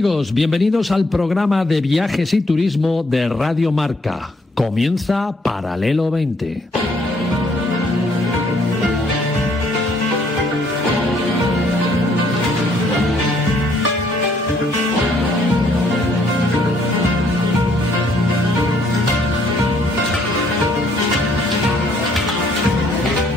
Amigos, bienvenidos al programa de viajes y turismo de Radio Marca. Comienza Paralelo 20.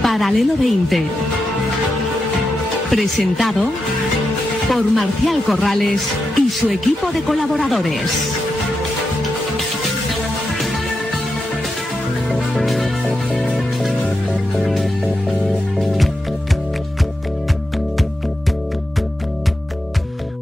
Paralelo 20. Presentado por Marcial Corrales y su equipo de colaboradores.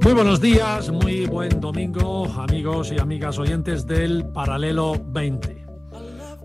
Muy buenos días, muy buen domingo, amigos y amigas oyentes del Paralelo 20.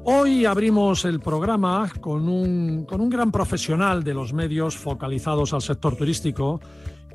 Hoy abrimos el programa con un, con un gran profesional de los medios focalizados al sector turístico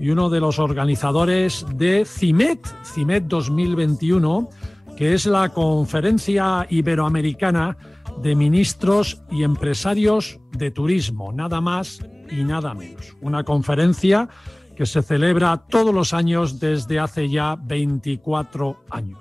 y uno de los organizadores de CIMET, CIMET 2021, que es la conferencia iberoamericana de ministros y empresarios de turismo, nada más y nada menos. Una conferencia que se celebra todos los años desde hace ya 24 años.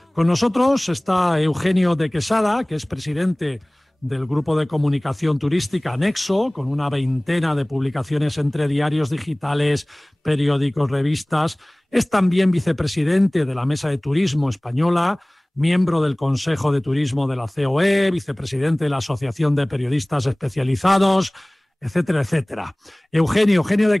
Con nosotros está Eugenio de Quesada, que es presidente del grupo de comunicación turística Nexo, con una veintena de publicaciones entre diarios digitales, periódicos, revistas. Es también vicepresidente de la Mesa de Turismo Española, miembro del Consejo de Turismo de la COE, vicepresidente de la Asociación de Periodistas Especializados, etcétera, etcétera. Eugenio, Eugenio de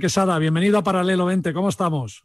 Quesada, bienvenido a Paralelo 20, ¿cómo estamos?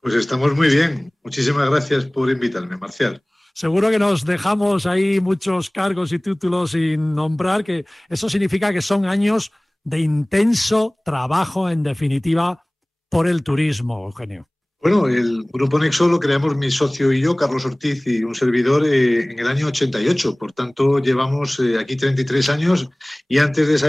Pues estamos muy bien. Muchísimas gracias por invitarme, Marcial seguro que nos dejamos ahí muchos cargos y títulos sin nombrar, que eso significa que son años de intenso trabajo, en definitiva, por el turismo, Eugenio. Bueno, el Grupo Nexo lo creamos mi socio y yo, Carlos Ortiz, y un servidor eh, en el año 88. Por tanto, llevamos eh, aquí 33 años y antes de esa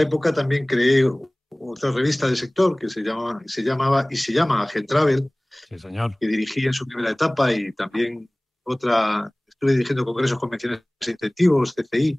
época también creé otra revista del sector que se, llama, se llamaba y se llama Agent Travel, sí, señor. que dirigí en su primera etapa y también otra estuve dirigiendo congresos, convenciones incentivos, CCI.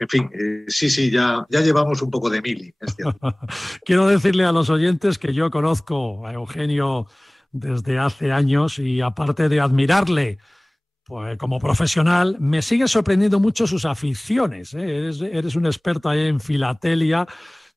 En fin, eh, sí, sí, ya, ya llevamos un poco de mili. Quiero decirle a los oyentes que yo conozco a Eugenio desde hace años y aparte de admirarle pues, como profesional, me sigue sorprendiendo mucho sus aficiones. ¿eh? Eres, un experto ahí en filatelia,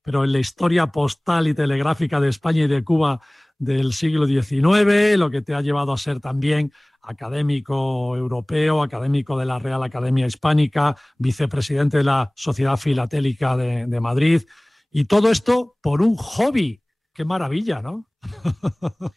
pero en la historia postal y telegráfica de España y de Cuba del siglo XIX, lo que te ha llevado a ser también académico europeo, académico de la Real Academia Hispánica, vicepresidente de la Sociedad Filatélica de, Madrid, y todo esto por un hobby. Qué maravilla, ¿no?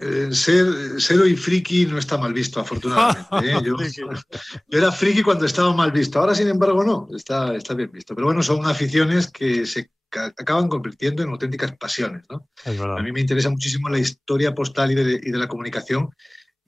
Eh, ser, ser, hoy friki no está mal visto, afortunadamente. ¿eh? Yo, era friki cuando estaba mal visto, ahora sin embargo no, está, está bien visto. Pero bueno, son aficiones que se acaban convirtiendo en auténticas pasiones. ¿no? A mí me interesa muchísimo la historia postal y de, y de la comunicación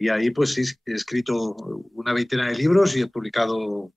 y ahí pues he escrito una veintena de libros y he publicado,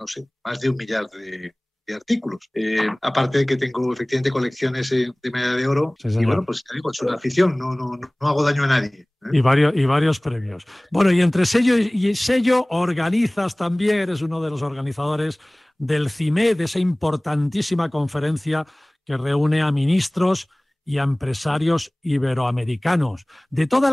no sé, más de un millar de, artículos. Eh, aparte de que tengo efectivamente colecciones de medalla de oro. y bueno, pues te digo, es una afición, no, no, no hago daño a nadie. ¿eh? Y, varios, y varios premios. Bueno, y entre sello y sello organizas también, eres uno de los organizadores del CIME, de esa importantísima conferencia que reúne a ministros y a empresarios iberoamericanos. De todas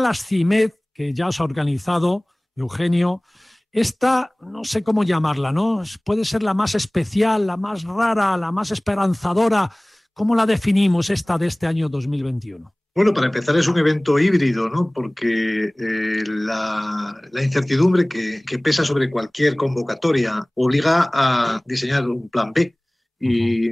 las CIMED que ya has organizado, Eugenio, esta, no sé cómo llamarla, ¿no? Puede ser la más especial, la más rara, la más esperanzadora. ¿Cómo la definimos esta de este año 2021? Bueno, para empezar es un evento híbrido, ¿no? Porque eh, la, incertidumbre que, pesa sobre cualquier convocatoria obliga a diseñar un plan B. Y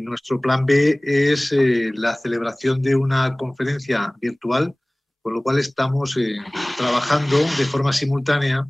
nuestro plan B es eh, la celebración de una conferencia virtual con lo cual estamos eh, trabajando de forma simultánea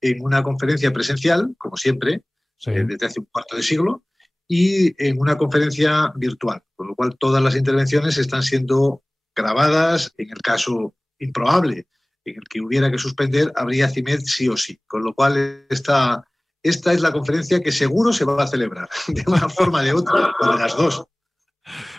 en una conferencia presencial, como siempre, eh, desde hace un cuarto de siglo, y en una conferencia virtual, con lo cual todas las intervenciones están siendo grabadas. En el caso improbable en el que hubiera que suspender, habría CIMED sí o sí, con lo cual esta, esta es la conferencia que seguro se va a celebrar, de una forma o de otra, o de las dos.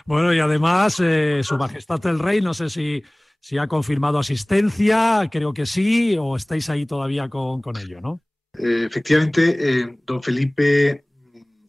Bueno, y además, eh, Su Majestad el Rey, no sé si si ha confirmado asistencia, creo que sí, o estáis ahí todavía con, ello, ¿no? Eh, efectivamente, eh, don Felipe,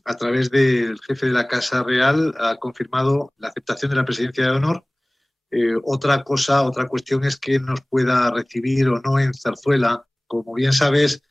a través del jefe de la Casa Real, ha confirmado la aceptación de la presidencia de honor Eh, otra cosa, otra cuestión es que nos pueda recibir o no en Zarzuela. Como bien sabes,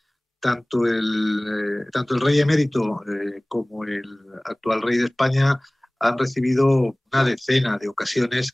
tanto el, tanto el rey emérito como el actual rey de España han recibido una decena de ocasiones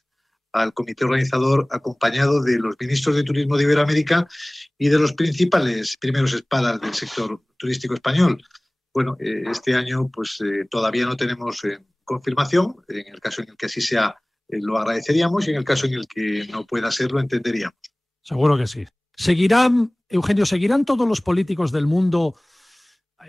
al comité organizador acompañado de los ministros de turismo de Iberoamérica y de los principales primeros espadas del sector turístico español. Bueno, este año pues todavía no tenemos confirmación. En el caso en el que así sea, eh, lo agradeceríamos y en el caso en el que no pueda ser, lo entenderíamos. Seguro que sí. ¿Seguirán, Eugenio, seguirán todos los políticos del mundo?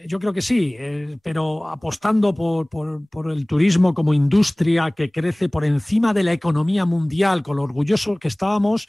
Yo creo que sí, eh, pero apostando por, por, el turismo como industria que crece por encima de la economía mundial, con lo orgulloso que estábamos.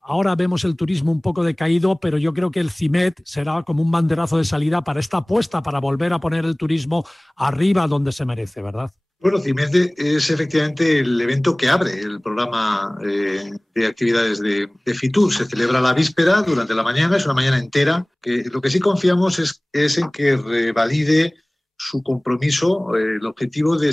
Ahora vemos el turismo un poco decaído, pero yo creo que el CIMET será como un banderazo de salida para esta apuesta, para volver a poner el turismo arriba donde se merece, ¿verdad? Bueno, CIMED es efectivamente el evento que abre el programa eh, de actividades de, FITUR. Se celebra la víspera durante la mañana, es una mañana entera. Que lo que sí confiamos es, es en que revalide su compromiso, eh, el objetivo de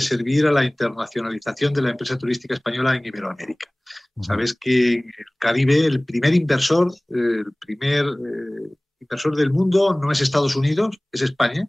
servir a la internacionalización de la empresa turística española en Iberoamérica. Sabes que en el Caribe el primer inversor, el primer eh, inversor del mundo no es Estados Unidos, es España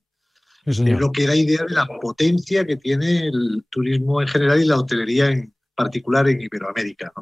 es lo que da idea de la potencia que tiene el turismo en general y la hotelería en particular en Iberoamérica.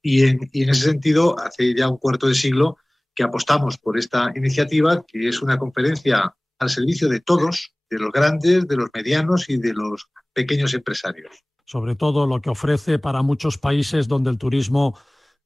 Y, en, ese sentido, hace ya un cuarto de siglo que apostamos por esta iniciativa, que es una conferencia al servicio de todos, de los grandes, de los medianos y de los pequeños empresarios. Sobre todo lo que ofrece para muchos países donde el turismo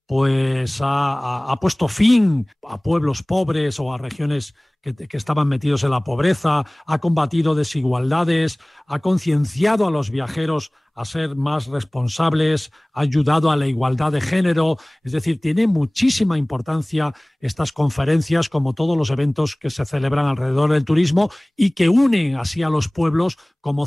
pues ha, puesto fin a pueblos pobres o a regiones que, estaban metidos en la pobreza, ha combatido desigualdades, ha concienciado a los viajeros a ser más responsables, ha ayudado a la igualdad de género. Es decir, tiene muchísima importancia estas conferencias como todos los eventos que se celebran alrededor del turismo y que unen así a los pueblos como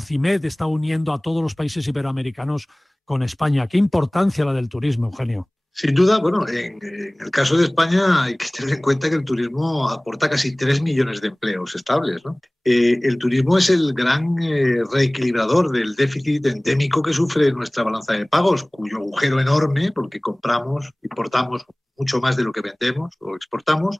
CIMED está uniendo a todos los países iberoamericanos con España. Qué importancia la del turismo, Eugenio. Sin duda, bueno, en, el caso de España hay que tener en cuenta que el turismo aporta casi 3 millones de empleos estables. ¿no? Eh, el turismo es el gran eh, reequilibrador del déficit endémico que sufre nuestra balanza de pagos, cuyo agujero enorme, porque compramos, importamos mucho más de lo que vendemos o exportamos,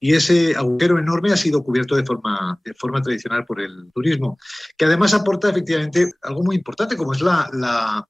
y ese agujero enorme ha sido cubierto de forma, de forma tradicional por el turismo, que además aporta efectivamente algo muy importante, como es la, la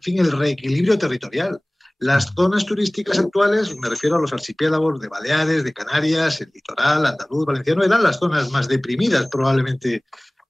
fin, el reequilibrio territorial. Las zonas turísticas actuales, me refiero a los archipiélagos de Baleares, de Canarias, el litoral, andaluz, valenciano, eran las zonas más deprimidas probablemente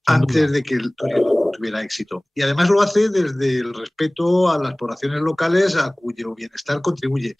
antes de que el turismo tuviera éxito. Y además lo hace desde el respeto a las poblaciones locales a cuyo bienestar contribuye.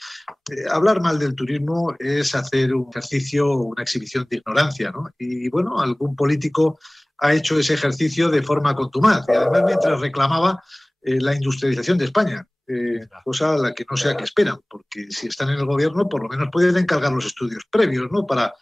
Eh, hablar mal del turismo es hacer un ejercicio, una exhibición de ignorancia, ¿no? Y bueno, algún político ha hecho ese ejercicio de forma contumaz. Y además mientras reclamaba eh, la industrialización de España, eh, cosa a la que no sea que esperan, porque si están en el gobierno, por lo menos pueden encargar los estudios previos, ¿no? Para,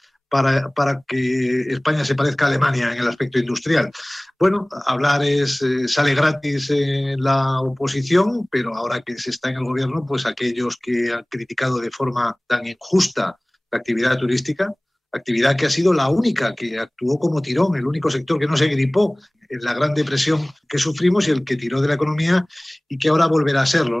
para, para que España se parezca a Alemania en el aspecto industrial. Bueno, hablar es, eh, sale gratis en la oposición, pero ahora que se está en el gobierno, pues aquellos que han criticado de forma tan injusta la actividad turística, actividad que ha sido la única que actuó como tirón, el único sector que no se gripó en la gran depresión que sufrimos y el que tiró de la economía y que ahora volverá a serlo.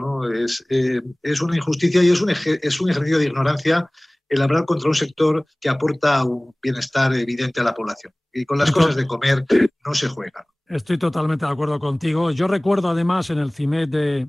¿no? Es, eh, es, una injusticia y es un, es un ejercicio de ignorancia el hablar contra un sector que aporta un bienestar evidente a la población. Y con las cosas de comer no se juega. Estoy totalmente de acuerdo contigo. Yo recuerdo además en el CIMED de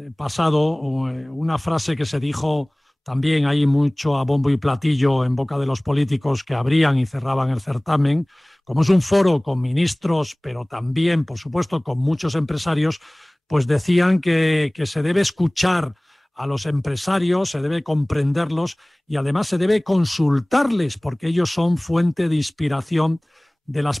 pasado eh, una frase que se dijo también hay mucho a bombo y platillo en boca de los políticos que abrían y cerraban el certamen. Como es un foro con ministros, pero también, por supuesto, con muchos empresarios, pues decían que, que se debe escuchar a los empresarios, se debe comprenderlos y además se debe consultarles porque ellos son fuente de inspiración de las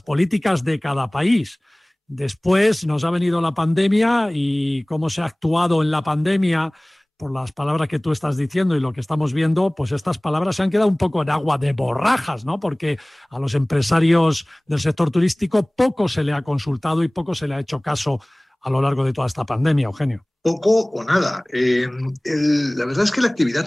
políticas de cada país. Después nos ha venido la pandemia y cómo se ha actuado en la pandemia por las palabras que tú estás diciendo y lo que estamos viendo, pues estas palabras se han quedado un poco en agua de borrajas, ¿no? Porque a los empresarios del sector turístico poco se le ha consultado y poco se le ha hecho caso a lo largo de toda esta pandemia, Eugenio. Poco o nada. Eh, la verdad es que la actividad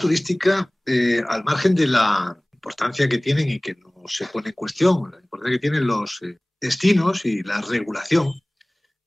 turística, eh, al margen de la importancia que tienen y que no se pone en cuestión, la importancia que tienen los eh, destinos y la regulación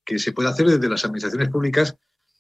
que se puede hacer desde las administraciones públicas,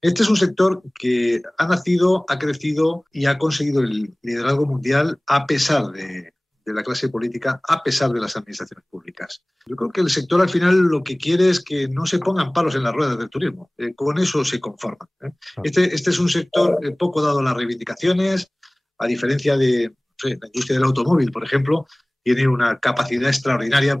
Este es un sector que ha nacido, ha crecido y ha conseguido el liderazgo mundial a pesar de, la clase política, a pesar de las administraciones públicas. Yo creo que el sector al final lo que quiere es que no se pongan palos en las ruedas del turismo. Eh, con eso se conforman. ¿eh? Este, este, es un sector eh, poco dado a las reivindicaciones, a diferencia de la industria del automóvil, por ejemplo, tiene una capacidad extraordinaria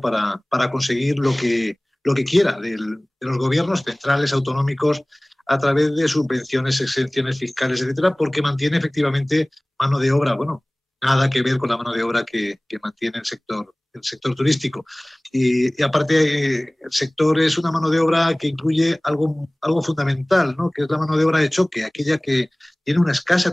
para, para conseguir lo que, lo que quiera de los gobiernos centrales, autonómicos, a través de subvenciones, exenciones fiscales, etcétera, porque mantiene efectivamente mano de obra, bueno, nada que ver con la mano de obra que, mantiene el sector, el sector turístico. Y, aparte, el sector es una mano de obra que incluye algo, algo fundamental, ¿no? que es la mano de obra de choque, aquella que tiene una escasa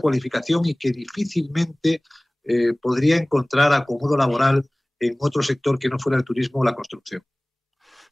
cualificación y que difícilmente eh, podría encontrar acomodo laboral en otro sector que no fuera el turismo o la construcción.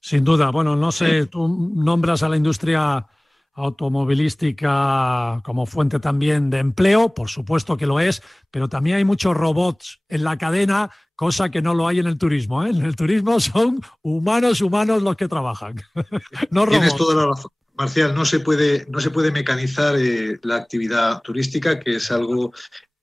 Sin duda. Bueno, no sé, tú nombras a la industria automovilística como fuente también de empleo, por supuesto que lo es, pero también hay muchos robots en la cadena, cosa que no lo hay en el turismo. ¿eh? En el turismo son humanos, humanos los que trabajan, no robots. Tienes toda la razón. Marcial, no se puede, no se puede mecanizar eh, la actividad turística, que es algo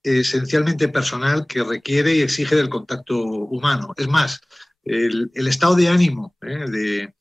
esencialmente personal que requiere y exige del contacto humano. Es más, el, estado de ánimo ¿eh? de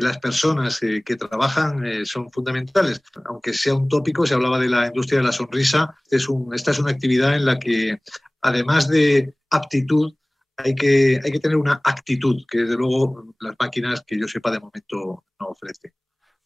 las personas eh, que trabajan eh, son fundamentales. Aunque sea un tópico, se hablaba de la industria de la sonrisa. Es un, esta es una actividad en la que, además de aptitud, hay que, hay que tener una actitud, que desde luego las máquinas que yo sepa de momento no ofrecen.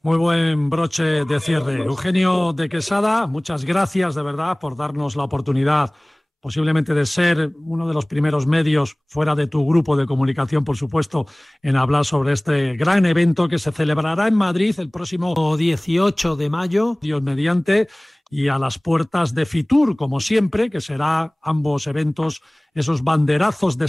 Muy buen broche de cierre. Eugenio de Quesada, muchas gracias de verdad por darnos la oportunidad posiblemente de ser uno de los primeros medios fuera de tu grupo de comunicación, por supuesto, en hablar sobre este gran evento que se celebrará en Madrid el próximo 18 de mayo, Dios mediante, y a las puertas de Fitur, como siempre, que será ambos eventos, esos banderazos de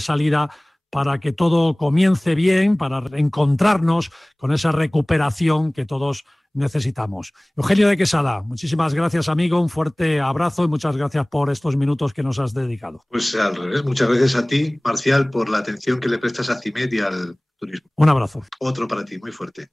salida para que todo comience bien, para encontrarnos con esa recuperación que todos necesitamos. Eugenio de Quesada, muchísimas gracias amigo, un fuerte abrazo y muchas gracias por estos minutos que nos has dedicado. Pues al revés, muchas gracias a ti, Marcial, por la atención que le prestas a CIMED y al turismo. Un abrazo. Otro para ti, muy fuerte.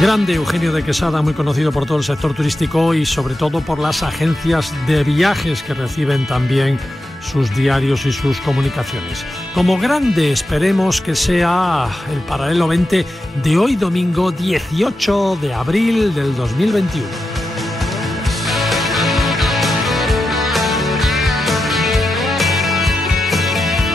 Grande Eugenio de Quesada, muy conocido por todo el sector turístico y sobre todo por las agencias de viajes que reciben también sus diarios y sus comunicaciones. Como grande esperemos que sea el paralelo 20 de hoy domingo 18 de abril del 2021.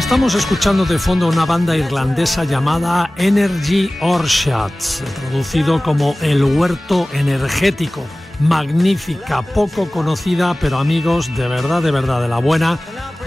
Estamos escuchando de fondo una banda irlandesa llamada Energy Orchard, traducido como El Huerto Energético. Magnífica, poco conocida, pero amigos, de verdad, de verdad, de la buena,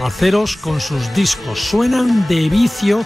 aceros con sus discos. Suenan de vicio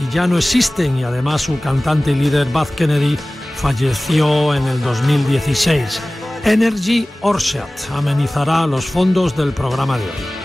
y ya no existen. Y además su cantante y líder, Buzz Kennedy, falleció en el 2016. Energy Orchard amenizará los fondos del programa de hoy.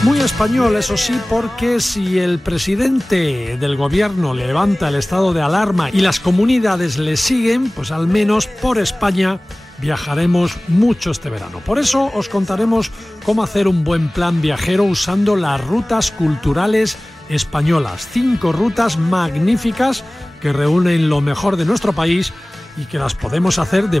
Español, eso sí, porque si el presidente del gobierno levanta el estado de alarma y las comunidades le siguen, pues al menos por España viajaremos mucho este verano. Por eso os contaremos cómo hacer un buen plan viajero usando las rutas culturales españolas. Cinco rutas magníficas que reúnen lo mejor de nuestro país y que las podemos hacer de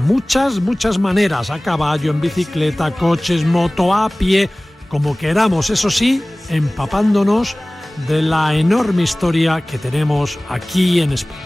muchas, muchas maneras. A caballo, en bicicleta, coches, moto, a pie como queramos, eso sí, empapándonos de la enorme historia que tenemos aquí en España.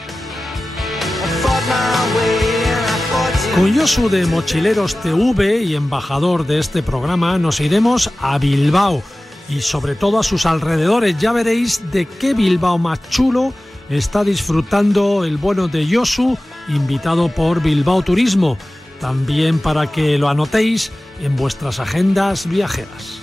Con Yosu de Mochileros TV y embajador de este programa nos iremos a Bilbao y sobre todo a sus alrededores. Ya veréis de qué Bilbao más chulo está disfrutando el bueno de Yosu, invitado por Bilbao Turismo. también para que lo anotéis en vuestras agendas viajeras.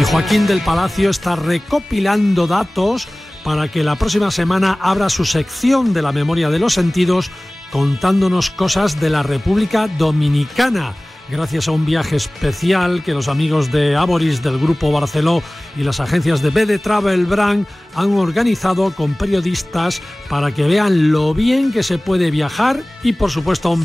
Y Joaquín del Palacio está recopilando datos para que la próxima semana abra su sección de la memoria de los sentidos contándonos cosas de la República Dominicana gracias a un viaje especial que los amigos de Aboris del Grupo Barceló y las agencias de BD Travel Brand han organizado con periodistas para que vean lo bien que se puede viajar y por supuesto un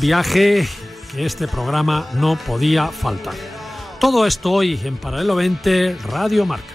viaje que este programa no podía faltar. Todo esto hoy en Paralelo 20 Radio Marca.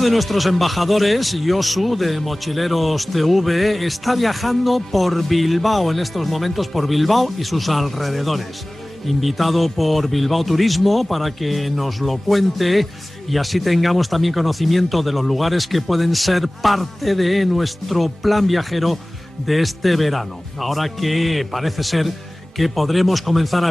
Uno de nuestros embajadores, Yosu, de Mochileros TV, está viajando por Bilbao en estos momentos, por Bilbao y sus alrededores. Invitado por Bilbao Turismo para que nos lo cuente y así tengamos también conocimiento de los lugares que pueden ser parte de nuestro plan viajero de este verano. Ahora que parece ser que podremos comenzar a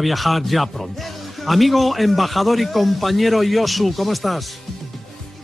viajar ya pronto. Amigo, embajador y compañero Yosu, ¿cómo estás?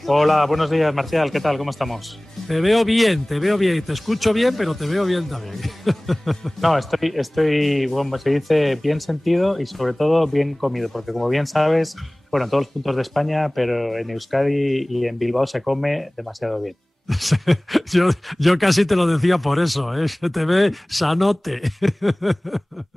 Hola, buenos días, Marcial. ¿Qué tal? ¿Cómo estamos? Te veo bien, te veo bien. Te escucho bien, pero te veo bien también. No, estoy, estoy, como se dice, bien sentido y sobre todo bien comido, porque como bien sabes, bueno, en todos los puntos de España, pero en Euskadi y en Bilbao se come demasiado bien. Yo, yo casi te lo decía por eso, ¿eh? se te ve sanote.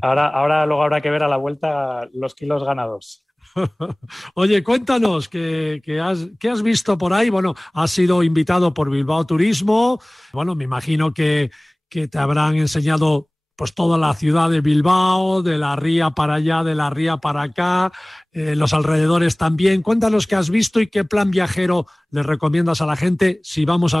Ahora, ahora luego habrá que ver a la vuelta los kilos ganados. Oye, cuéntanos, ¿qué, has, visto por ahí? Bueno, has sido invitado por Bilbao Turismo. Bueno, me imagino que, que te habrán enseñado pues toda la ciudad de Bilbao, de la ría para allá, de la ría para acá, eh, los alrededores también. Cuéntanos qué has visto y qué plan viajero le recomiendas a la gente si vamos a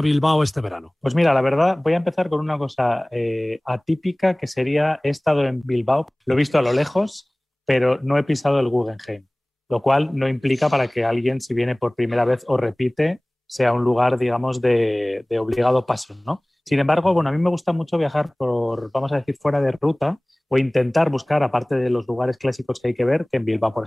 Bilbao este verano. Pues mira, la verdad, voy a empezar con una cosa eh, atípica que sería, he estado en Bilbao, lo he visto a lo lejos, pero no he pisado el Guggenheim lo cual no implica para que alguien, si viene por primera vez o repite, sea un lugar, digamos, de, obligado paso, ¿no? Sin embargo, bueno, a mí me gusta mucho viajar por, vamos a decir, fuera de ruta o intentar buscar, aparte de los lugares clásicos que hay que ver, que en Bilbao, por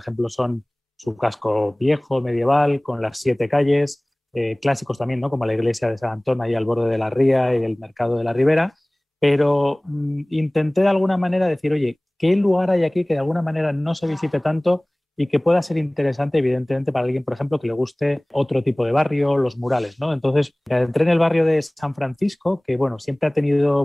ejemplo, son su casco viejo, medieval, con las siete calles, eh, clásicos también, ¿no? Como la iglesia de San Antón ahí al borde de la ría y el mercado de la Ribera, pero mm, intenté de alguna manera decir, oye, ¿qué lugar hay aquí que de alguna manera no se visite tanto y que pueda ser interesante, evidentemente, para alguien, por ejemplo, que le guste otro tipo de barrio, los murales, ¿no? Entonces, entré en el barrio de San Francisco, que, bueno, siempre ha tenido,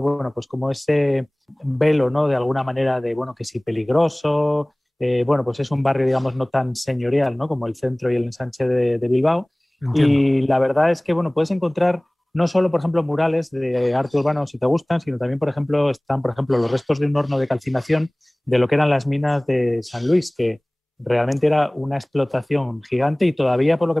bueno, pues como ese velo, ¿no? De alguna manera de, bueno, que sí peligroso, eh, bueno, pues es un barrio, digamos, no tan señorial, ¿no? Como el centro y el ensanche de, Bilbao. Y la verdad es que, bueno, puedes encontrar no solo, por ejemplo, murales de arte urbano si te gustan, sino también, por ejemplo, están, por ejemplo, los restos de un horno de calcinación de lo que eran las minas de San Luis, que realmente era una explotación gigante y todavía, por lo que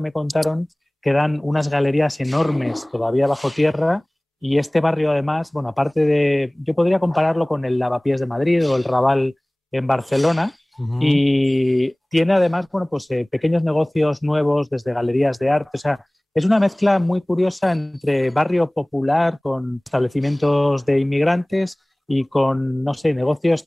me contaron, quedan unas galerías enormes todavía bajo tierra. Y este barrio además, bueno, aparte de, yo podría compararlo con el Lavapiés de Madrid o el Raval en Barcelona. Y tiene además, bueno, pues eh, pequeños negocios nuevos desde galerías de arte, o sea, es una mezcla muy curiosa entre barrio popular con establecimientos de inmigrantes y con, no sé, negocios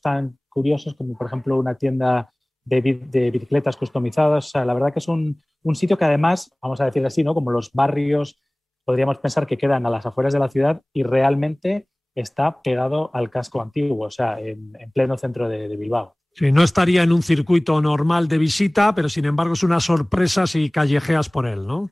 tan curiosos como por ejemplo una tienda de, bicicletas customizadas. O sea, la verdad que es un, sitio que además, vamos a decir así, ¿no? como los barrios, podríamos pensar que quedan a las afueras de la ciudad y realmente está pegado al casco antiguo, o sea, en, pleno centro de, Bilbao. Sí, no estaría en un circuito normal de visita, pero sin embargo es una sorpresa si callejeas por él, ¿no?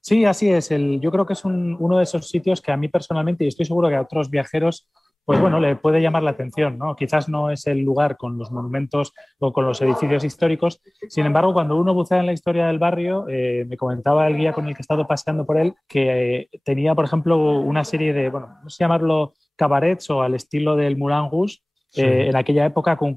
Sí, así es. El, yo creo que es uno de esos sitios que a mí personalmente, y estoy seguro que a otros viajeros pues bueno, le puede llamar la atención, ¿no? Quizás no es el lugar con los monumentos o con los edificios históricos, sin embargo, cuando uno bucea en la historia del barrio, eh, me comentaba el guía con el que he estado paseando por él, que eh, tenía, por ejemplo, una serie de, bueno, no sé llamarlo cabarets o al estilo del Moulin Rouge, eh, en aquella época con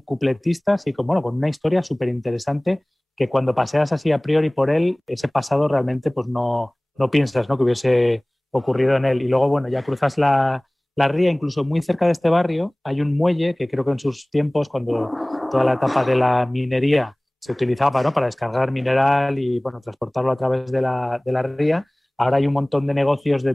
cupletistas y con, bueno, con una historia súper interesante que cuando paseas así a priori por él, ese pasado realmente pues no, no piensas ¿no? que hubiese ocurrido en él. Y luego, bueno, ya cruzas la, la ría, incluso muy cerca de este barrio, hay un muelle que creo que en sus tiempos, cuando toda la etapa de la minería se utilizaba ¿no? para descargar mineral y bueno, transportarlo a través de la, de la ría, ahora hay un montón de negocios de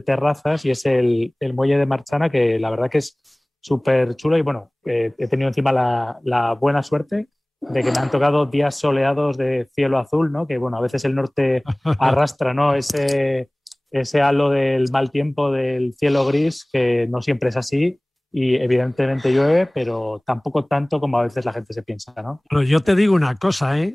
terrazas y es el, el muelle de Marchana que la verdad que es súper chulo y bueno, eh, he tenido encima la, la, buena suerte de que me han tocado días soleados de cielo azul, ¿no? que bueno, a veces el norte arrastra ¿no? ese, ese halo del mal tiempo, del cielo gris, que no siempre es así y evidentemente llueve, pero tampoco tanto como a veces la gente se piensa, ¿no? Bueno, yo te digo una cosa, ¿eh?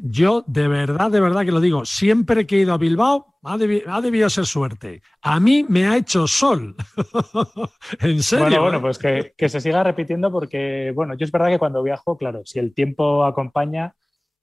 Yo de verdad, de verdad que lo digo, siempre que he ido a Bilbao ha, debido ser suerte. A mí me ha hecho sol. en serio. Bueno, bueno, pues que, que, se siga repitiendo porque, bueno, yo es verdad que cuando viajo, claro, si el tiempo acompaña,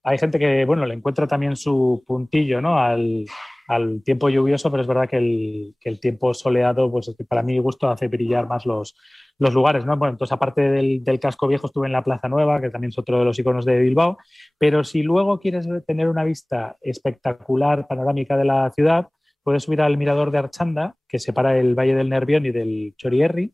hay gente que, bueno, le encuentra también su puntillo, ¿no? Al, al tiempo lluvioso, pero es verdad que el, que el tiempo soleado, pues es que para mi gusto hace brillar más los, los lugares, ¿no? Bueno, entonces aparte del, del, casco viejo estuve en la Plaza Nueva, que también es otro de los iconos de Bilbao, pero si luego quieres tener una vista espectacular, panorámica de la ciudad, puedes subir al mirador de Archanda, que separa el Valle del Nervión y del Chorierri,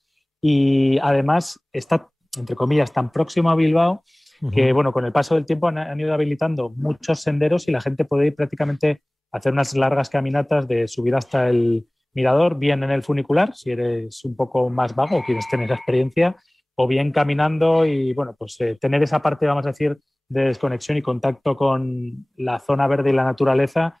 y además está, entre comillas, tan próximo a Bilbao que, bueno, con el paso del tiempo han, han ido habilitando muchos senderos y la gente puede ir prácticamente hacer unas largas caminatas de subir hasta el mirador, bien en el funicular, si eres un poco más vago o quieres tener experiencia, o bien caminando y, bueno, pues eh, tener esa parte, vamos a decir, de desconexión y contacto con la zona verde y la naturaleza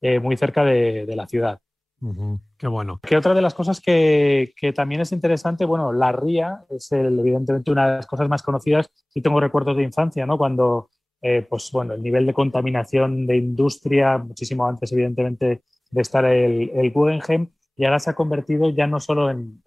eh, muy cerca de, de la ciudad. Uh -huh. Qué bueno. Que otra de las cosas que, que, también es interesante, bueno, la ría es el, evidentemente una de las cosas más conocidas y tengo recuerdos de infancia, ¿no? Cuando eh, pues bueno, el nivel de contaminación de industria, muchísimo antes, evidentemente, de estar el, el Guggenheim, y ahora se ha convertido ya no solo en,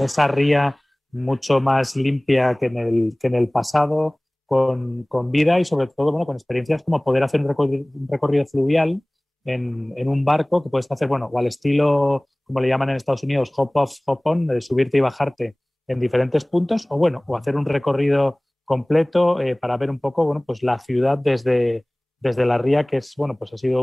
esa ría mucho más limpia que en el, que en el pasado, con, con, vida y sobre todo bueno, con experiencias como poder hacer un recorrido, un recorrido fluvial en, en, un barco que puedes hacer, bueno, o al estilo, como le llaman en Estados Unidos, hop off, hop on, de subirte y bajarte en diferentes puntos, o bueno, o hacer un recorrido completo eh, para ver un poco bueno, pues la ciudad desde, desde la ría, que es, bueno, pues ha sido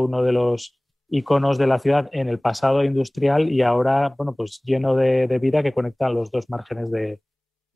uno de los iconos de la ciudad en el pasado industrial y ahora bueno, pues lleno de, de vida que conecta los dos márgenes de,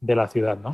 de la ciudad. ¿no?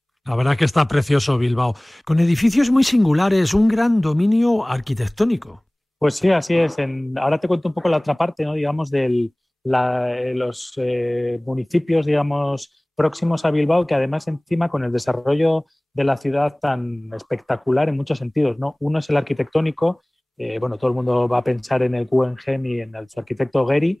La verdad que está precioso Bilbao, con edificios muy singulares, un gran dominio arquitectónico. Pues sí, así es. En, ahora te cuento un poco la otra parte, ¿no? digamos, de los eh, municipios, digamos, próximos a Bilbao, que además encima con el desarrollo de la ciudad tan espectacular en muchos sentidos. ¿no? Uno es el arquitectónico, eh, bueno, todo el mundo va a pensar en el Guggenheim y en el, su arquitecto Gehry,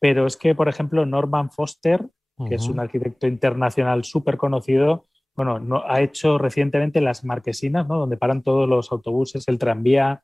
pero es que, por ejemplo, Norman Foster, que uh -huh. es un arquitecto internacional súper conocido, bueno, no, ha hecho recientemente las marquesinas, ¿no? donde paran todos los autobuses, el tranvía,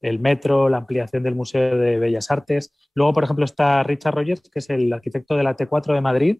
el metro, la ampliación del Museo de Bellas Artes. Luego, por ejemplo, está Richard Rogers, que es el arquitecto de la T4 de Madrid,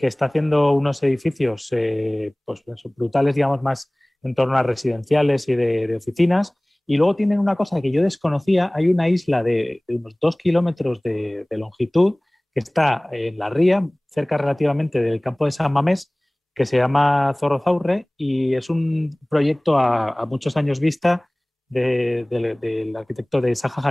que está haciendo unos edificios eh, pues, brutales, digamos, más en torno a residenciales y de, oficinas. Y luego tienen una cosa que yo desconocía, hay una isla de, unos dos kilómetros de, longitud que está en la ría, cerca relativamente del campo de San Mamés, que se llama Zorrozaurre y es un proyecto a, muchos años vista de, del arquitecto de Zaha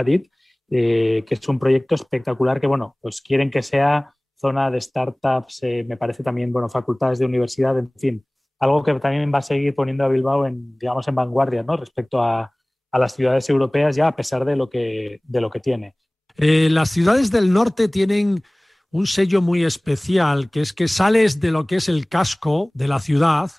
Hadid, eh, que es un proyecto espectacular que, bueno, pues quieren que sea zona de startups, eh, me parece también, bueno, facultades de universidad, en fin, algo que también va a seguir poniendo a Bilbao en, digamos, en vanguardia, ¿no? Respecto a, a las ciudades europeas ya, a pesar de lo que, de lo que tiene. Eh, las ciudades del norte tienen un sello muy especial, que es que sales de lo que es el casco de la ciudad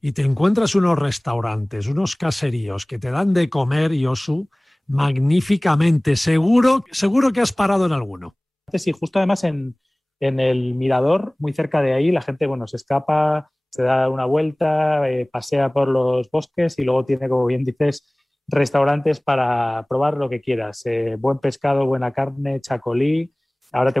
y te encuentras unos restaurantes, unos caseríos que te dan de comer, Yosu, magníficamente. Seguro, seguro que has parado en alguno. Sí, justo además en, en el mirador, muy cerca de ahí, la gente bueno, se escapa, se da una vuelta, eh, pasea por los bosques y luego tiene, como bien dices, restaurantes para probar lo que quieras. Eh, buen pescado, buena carne, chacolí. Ahora te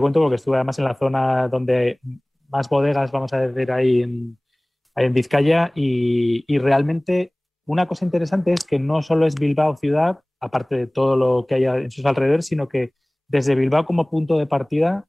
cuento porque estuve además en la zona donde más bodegas, vamos a decir, ahí en, ahí en Vizcaya y, y realmente una cosa interesante es que no solo es Bilbao ciudad, aparte de todo lo que hay en sus alrededores, sino que desde Bilbao como punto de partida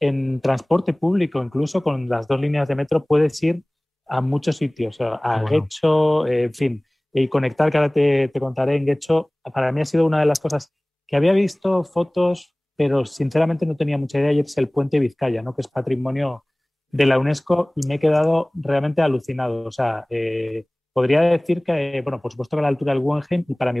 en transporte público, incluso con las dos líneas de metro, puedes ir a muchos sitios, a bueno. Guecho, eh, en fin, y conectar, que ahora te, te, contaré en Guecho, para mí ha sido una de las cosas que había visto fotos pero sinceramente no tenía mucha idea y es el puente Vizcaya, ¿no? que es patrimonio de la UNESCO y me he quedado realmente alucinado. O sea, eh, podría decir que, bueno, por supuesto que a la altura del Guggenheim y para mi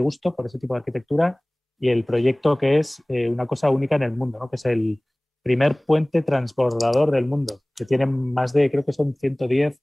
gusto, por ese tipo de arquitectura y el proyecto que es eh, una cosa única en el mundo, ¿no? que es el primer puente transbordador del mundo, que tiene más de, creo que son 110,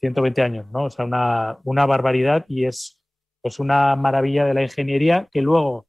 120 años, ¿no? O sea, una, una barbaridad y es pues una maravilla de la ingeniería que luego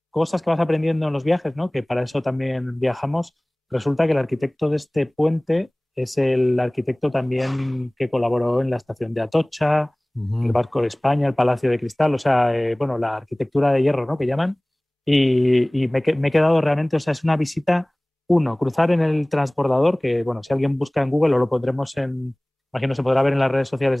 cosas que vas aprendiendo en los viajes, ¿no? que para eso también viajamos, resulta que el arquitecto de este puente es el arquitecto también que colaboró en la estación de Atocha, el barco de España, el Palacio de Cristal, o sea, eh, bueno, la arquitectura de hierro, ¿no? Que llaman. Y, me, he quedado realmente, o sea, es una visita, uno, cruzar en el transbordador, que, bueno, si alguien busca en Google o lo pondremos en, imagino se podrá ver en las redes sociales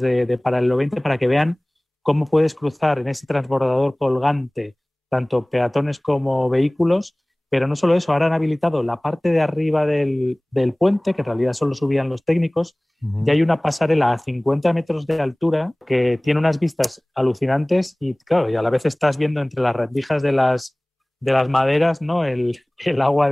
de, de Paralelo 20 para que vean cómo puedes cruzar en ese transbordador colgante tanto peatones como vehículos, pero no solo eso, ahora han habilitado la parte de arriba del, puente, que en realidad solo subían los técnicos, y hay una pasarela a 50 metros de altura que tiene unas vistas alucinantes y claro, y a la vez estás viendo entre las rendijas de las, de las maderas ¿no? el, agua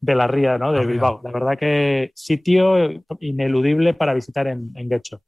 de la ría ¿no? de Bilbao. La verdad que sitio ineludible para visitar en, en Guecho.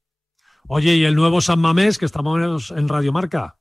Oye, ¿y el nuevo San Mamés, que estamos en Radio Marca?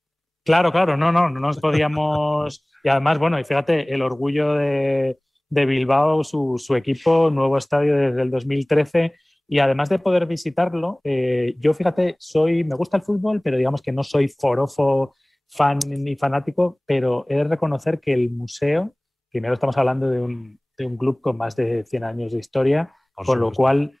Claro, claro, no, no, no nos podíamos. y además, bueno, y fíjate, el orgullo de, Bilbao, su, equipo, nuevo estadio desde el 2013. Y además de poder visitarlo, eh, yo fíjate, soy, me gusta el fútbol, pero digamos que no soy forofo, fan ni fanático, pero he de reconocer que el museo, primero estamos hablando de un, de un club con más de 100 años de historia, con lo cual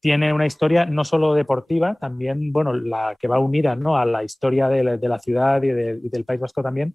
tiene una historia no solo deportiva, también, bueno, la que va unida ¿no? a la historia de la, de la ciudad y, del País Vasco también,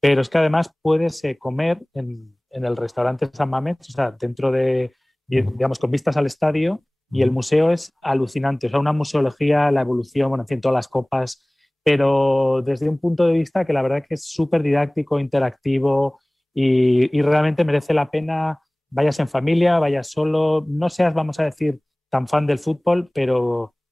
pero es que además puedes eh, comer en, en, el restaurante San Mamés, o sea, dentro de, digamos, con vistas al estadio, y el museo es alucinante, o sea, una museología, la evolución, bueno, en fin, todas las copas, pero desde un punto de vista que la verdad que es súper didáctico, interactivo y, y realmente merece la pena, vayas en familia, vayas solo, no seas, vamos a decir, tan fan del fútbol, pero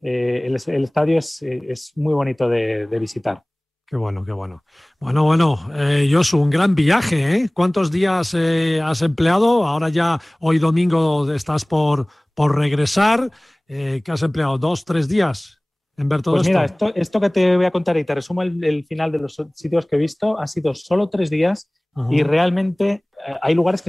eh, el, estadio es, es, muy bonito de, visitar. Qué bueno, qué bueno. Bueno, bueno, eh, Josu, un gran viaje, ¿eh? ¿Cuántos días eh, has empleado? Ahora ya hoy domingo estás por, por regresar. ¿Qué has empleado? ¿Dos, tres días en ver todo pues esto? Mira, esto, que te voy a contar y te resumo el, final de los sitios que he visto, ha sido solo tres días y realmente hay lugares que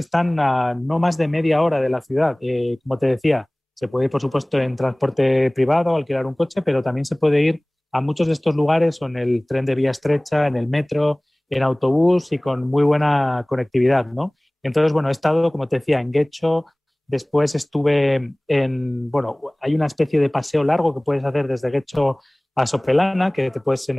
están a no más de media hora de la ciudad. como te decía, se puede ir, por supuesto, en transporte privado, alquilar un coche, pero también se puede ir a muchos de estos lugares o en el tren de vía estrecha, en el metro, en autobús y con muy buena conectividad, ¿no? Entonces, bueno, he estado, como te decía, en Guecho, después estuve en, bueno, hay una especie de paseo largo que puedes hacer desde Guecho a Sopelana, que te puedes en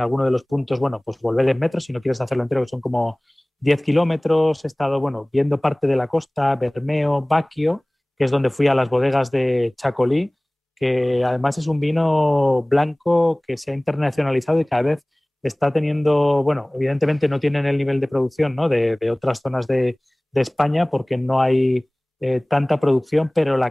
alguno de los puntos, bueno, pues volver en metro si no quieres hacerlo entero, que son como 10 kilómetros. He estado, bueno, viendo parte de la costa, Bermeo, Baquio, que es donde fui a las bodegas de Chacolí, que además es un vino blanco que se ha internacionalizado y cada vez está teniendo, bueno, evidentemente no tienen el nivel de producción de, otras zonas de, España porque no hay eh, tanta producción, pero la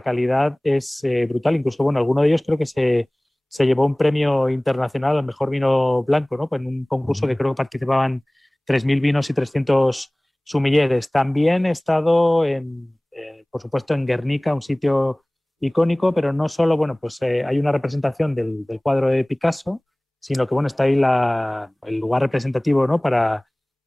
calidad es eh, brutal. Incluso, bueno, alguno de ellos creo que se, se, llevó un premio internacional al mejor vino blanco, ¿no? Pues en un concurso que creo que participaban 3.000 vinos y 300 sumilleres. También he estado en, eh, por supuesto, en Guernica, un sitio icónico, pero no solo, bueno, pues eh, hay una representación del, cuadro de Picasso, sino que, bueno, está ahí el lugar representativo, ¿no? Para,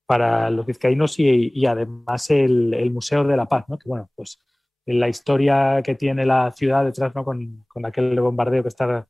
para los vizcaínos y, además el, Museo de la Paz, ¿no? Que, bueno, pues la historia que tiene la ciudad detrás, ¿no? Con, aquel bombardeo que está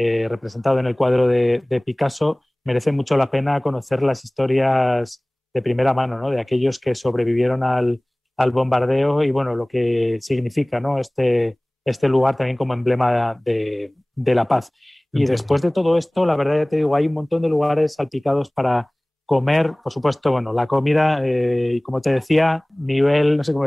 eh, representado en el cuadro de, de, Picasso, merece mucho la pena conocer las historias de primera mano, ¿no? De aquellos que sobrevivieron al, al bombardeo y bueno, lo que significa ¿no? este, este lugar también como emblema de, de la paz. Y después de todo esto, la verdad ya te digo, hay un montón de lugares salpicados para comer, por supuesto, bueno, la comida, eh, como te decía, nivel, no sé cómo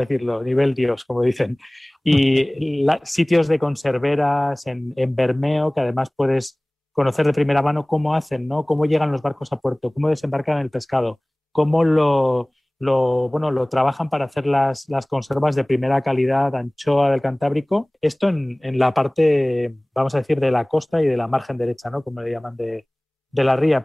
decirlo, nivel Dios, como dicen. Y sitios de conserveras en, en Bermeo, que además puedes conocer de primera mano cómo hacen, ¿no? Cómo llegan los barcos a puerto, cómo desembarcan el pescado, cómo lo, lo, bueno, lo trabajan para hacer las, las, conservas de primera calidad, anchoa del Cantábrico. Esto en, en, la parte, vamos a decir, de la costa y de la margen derecha, ¿no? Como le llaman de, de la ría.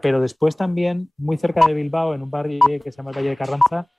Pero después también, muy cerca de Bilbao, en un barrio que se llama el Valle de Carranza,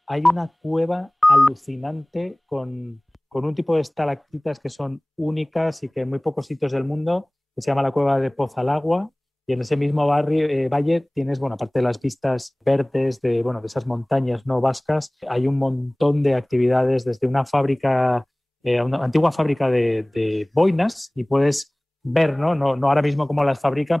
hay una cueva alucinante con, con un tipo de estalactitas que son únicas y que en muy pocos sitios del mundo, que se llama la cueva de Pozalagua, y en ese mismo barrio, eh, valle tienes, bueno, aparte de las vistas verdes de, bueno, de esas montañas no vascas, hay un montón de actividades desde una fábrica, eh, una antigua fábrica de, boinas y puedes ver, ¿no? ¿no? ¿no? ahora mismo cómo las fabrican,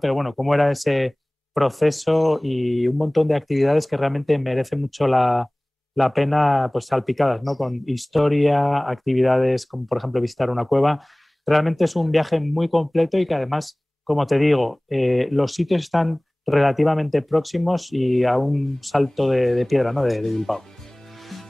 pero bueno, cómo era ese proceso y un montón de actividades que realmente merece mucho la, la pena, pues salpicadas, ¿no? Con historia, actividades como por ejemplo visitar una cueva. Realmente es un viaje muy completo y que además como te digo, eh, los sitios están relativamente próximos y a un salto de, piedra ¿no? de, Bilbao.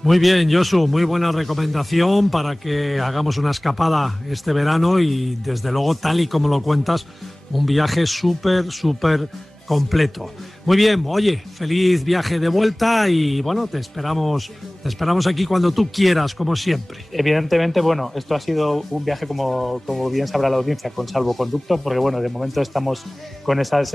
Muy bien, Josu, muy buena recomendación para que hagamos una escapada este verano y desde luego, tal y como lo cuentas, un viaje súper, súper completo. Muy bien, oye, feliz viaje de vuelta y bueno, te esperamos, te esperamos aquí cuando tú quieras, como siempre. Evidentemente, bueno, esto ha sido un viaje, como, como bien sabrá la audiencia, con salvoconducto, porque bueno, de momento estamos con esas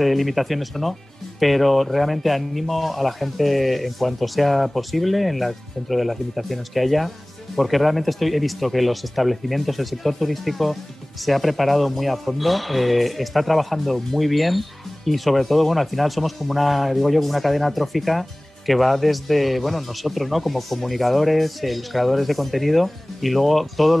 eh, limitaciones o no, pero realmente animo a la gente en cuanto sea posible, en las, dentro de las limitaciones que haya, porque realmente estoy, he visto que los establecimientos, el sector turístico se ha preparado muy a fondo, eh, está trabajando muy bien y sobre todo, bueno, al final somos como una, digo yo, una cadena trófica que va desde, bueno, nosotros, ¿no? Como comunicadores, eh, los creadores de contenido y luego todos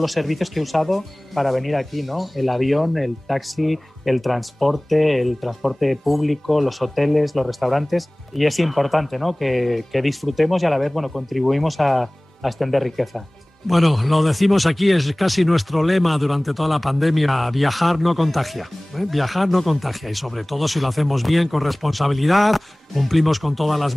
los servicios que he usado para venir aquí, ¿no? El avión, el taxi, el transporte, el transporte público, los hoteles, los restaurantes y es importante, ¿no? Que, que disfrutemos y a la vez, bueno, contribuimos a, a riqueza. Bueno, lo decimos aquí, es casi nuestro lema durante toda la pandemia, viajar no contagia, ¿eh? viajar no contagia y sobre todo si lo hacemos bien, con responsabilidad, cumplimos con todas las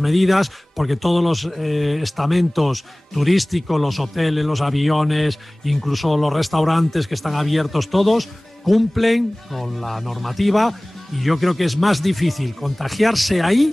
medidas, porque todos los eh, estamentos turísticos, los hoteles, los aviones, incluso los restaurantes que están abiertos todos, cumplen con la normativa y yo creo que es más difícil contagiarse ahí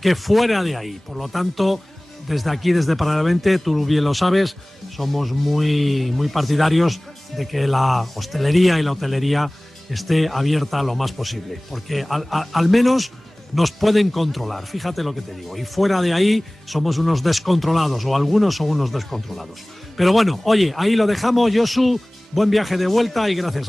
que fuera de ahí. Por lo tanto, desde aquí, desde Paralelamente, tú bien lo sabes, somos muy, muy partidarios de que la hostelería y la hotelería esté abierta lo más posible, porque al, menos nos pueden controlar, fíjate lo que te digo, y fuera de ahí somos unos descontrolados, o algunos son unos descontrolados. Pero bueno, oye, ahí lo dejamos, Josu, buen viaje de vuelta y gracias,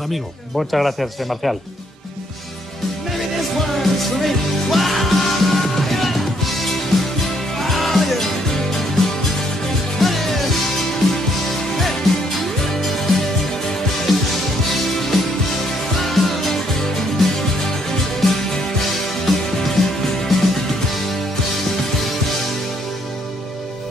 amigo. Muchas gracias, eh, Marcial.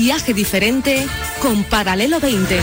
Viaje diferente con Paralelo 20.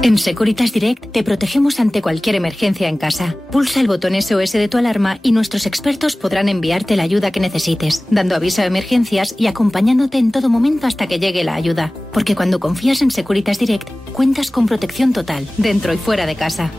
En Securitas Direct te protegemos ante cualquier emergencia en casa. Pulsa el botón SOS de tu alarma y nuestros expertos podrán enviarte la ayuda que necesites, dando aviso a emergencias y acompañándote en todo momento hasta que llegue la ayuda. Porque cuando confías en Securitas Direct, cuentas con protección total, dentro y fuera de casa.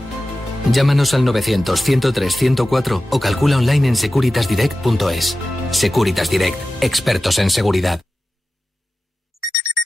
Llámanos al 900-103-104 o calcula online en securitasdirect.es. Securitas Direct, expertos en seguridad.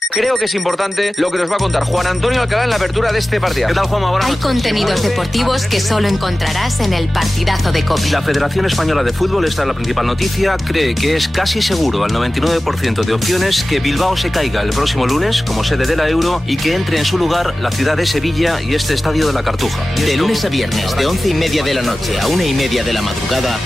Creo que es importante lo que nos va a contar Juan Antonio Alcalá en la apertura de este partido. ¿Qué tal, Juanma? Hay contenidos deportivos que solo encontrarás en el partidazo de COPE. La Federación Española de Fútbol, esta es la principal noticia, cree que es casi seguro al 99% de opciones que Bilbao se caiga el próximo lunes como sede de la Euro y que entre en su lugar la ciudad de Sevilla y este estadio de la Cartuja. De lunes a viernes, de once y media de la noche a una y media de la madrugada,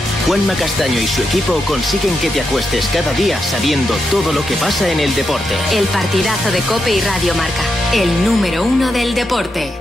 Juanma Castaño y su equipo consiguen que te acuestes cada día sabiendo todo lo que pasa en el deporte. El partidazo de Cope y Radio Marca, el número uno del deporte.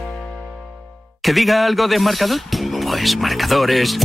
¿Que diga algo de marcador? Pues marcador es.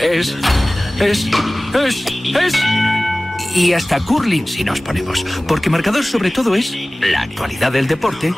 Es. Es. Es. Es. Y hasta curling si nos ponemos. Porque marcador sobre todo es la actualidad del deporte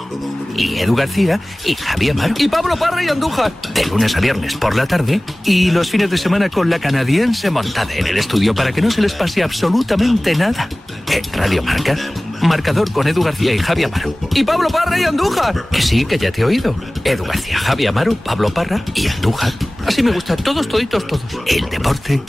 y Edu García y Javier Amaro. Y Pablo Parra y Andújar. De lunes a viernes por la tarde y los fines de semana con la canadiense montada en el estudio para que no se les pase absolutamente nada. En Radio Marca, marcador con Edu García y Javier Amaro. Y Pablo Parra y Andújar. Que sí, que ya te he oído. Edu García, Javier Amaro, Pablo Parra y Andújar. Así me gusta, todos, toditos, todos. El deporte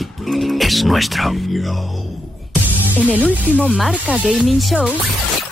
es nuestro. En el último Marca Gaming Show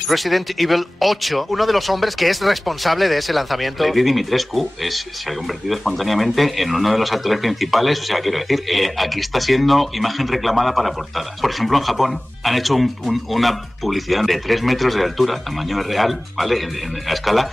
Resident Evil 8, uno de los hombres que es responsable de ese lanzamiento. Lady Dimitrescu es, se ha convertido espontáneamente en uno de los actores principales, o sea, quiero decir, eh, aquí está siendo imagen reclamada para portadas. Por ejemplo, en Japón han hecho una publicidad de 3 metros de altura, tamaño real, ¿vale? En, en, a escala,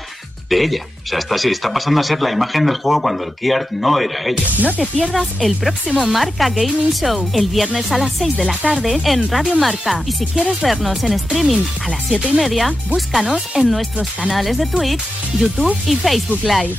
de ella. O sea, está, está pasando a ser la imagen del juego cuando el key art no era ella. No te pierdas el próximo Marca Gaming Show, el viernes a las 6 de la tarde en Radio Marca. Y si quieres vernos en streaming a las 7 y media, búscanos en nuestros canales de Twitch, YouTube y Facebook Live.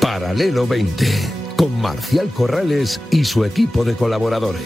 Paralelo 20 con Marcial Corrales y su equipo de colaboradores.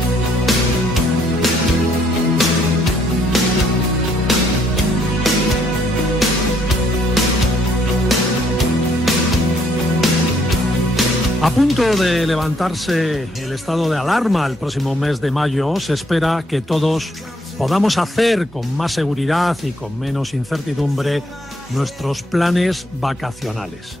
A punto de levantarse el estado de alarma el próximo mes de mayo, se espera que todos podamos hacer con más seguridad y con menos incertidumbre nuestros planes vacacionales.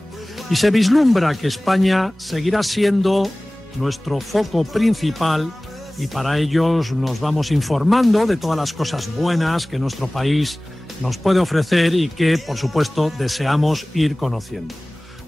Y se vislumbra que España seguirá siendo nuestro foco principal y para ellos nos vamos informando de todas las cosas buenas que nuestro país nos puede ofrecer y que, por supuesto, deseamos ir conociendo.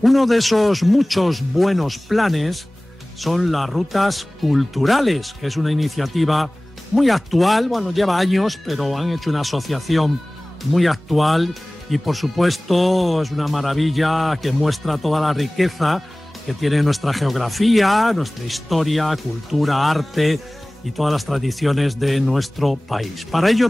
Uno de esos muchos buenos planes son las rutas culturales, que es una iniciativa muy actual, bueno, lleva años, pero han hecho una asociación muy actual y por supuesto es una maravilla que muestra toda la riqueza que tiene nuestra geografía, nuestra historia, cultura, arte y todas las tradiciones de nuestro país. Para ello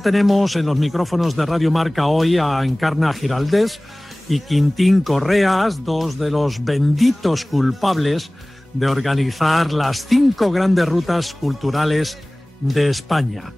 tenemos en los micrófonos de Radio Marca hoy a Encarna Giraldés y Quintín Correas, dos de los benditos culpables de organizar las cinco grandes rutas culturales de España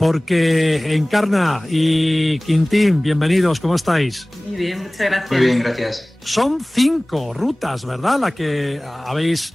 porque Encarna y Quintín, bienvenidos, ¿cómo estáis? Muy bien, muchas gracias. Muy bien, gracias. Son cinco rutas, ¿verdad? La que habéis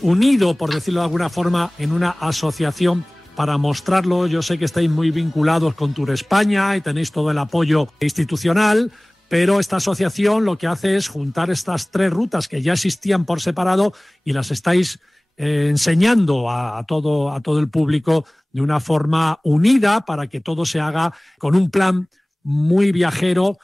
unido, por decirlo de alguna forma, en una asociación para mostrarlo. Yo sé que estáis muy vinculados con Tour España y tenéis todo el apoyo institucional, pero esta asociación lo que hace es juntar estas tres rutas que ya existían por separado y las estáis eh, enseñando a, todo, a todo el público de una forma unida para que todo se haga con un plan muy viajero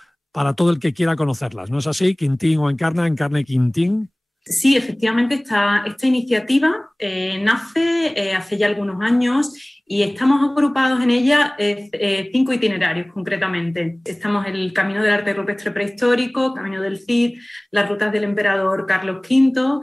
para todo el que quiera conocerlas. ¿No es así? Quintín o Encarna, y Quintín. Sí, efectivamente, esta, esta iniciativa eh, nace eh, hace ya algunos años y estamos agrupados en ella eh, eh, cinco itinerarios concretamente. Estamos el Camino del Arte Rupestre Prehistórico, Camino del Cid, las rutas del Emperador Carlos V,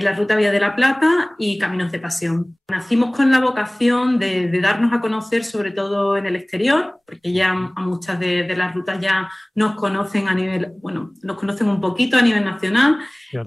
la Ruta Vía de la Plata y Caminos de Pasión. Nacimos con la vocación de, de darnos a conocer sobre todo en el exterior, porque ya a muchas de, de, las rutas ya nos conocen a nivel, bueno, nos conocen un poquito a nivel nacional.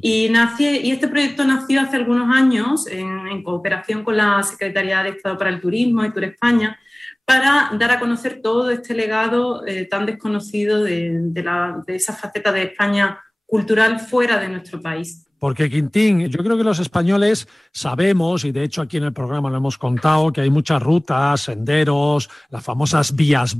Y, nace, y este proyecto nació hace algunos años en, cooperación con la Secretaría de Estado para el Turismo y Tour España, para dar a conocer todo este legado eh, tan desconocido de, de, la, de esa faceta de España cultural fuera de nuestro país. Porque Quintín, yo creo que los españoles sabemos, y de hecho aquí en el programa lo hemos contado, que hay muchas rutas, senderos, las famosas vías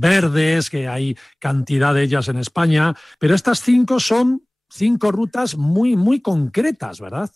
verdes, que hay cantidad de ellas en España, pero estas cinco son cinco rutas muy, muy concretas, ¿verdad?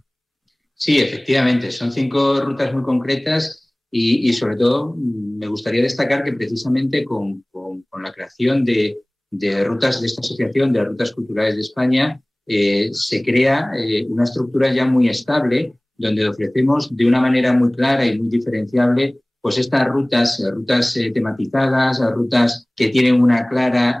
Sí, efectivamente, son cinco rutas muy concretas y, y, sobre todo me gustaría destacar que precisamente con, con, la creación de, de, rutas de esta asociación de rutas culturales de España eh, se crea eh, una estructura ya muy estable donde ofrecemos de una manera muy clara y muy diferenciable pues estas rutas, rutas eh, tematizadas, rutas que tienen una clara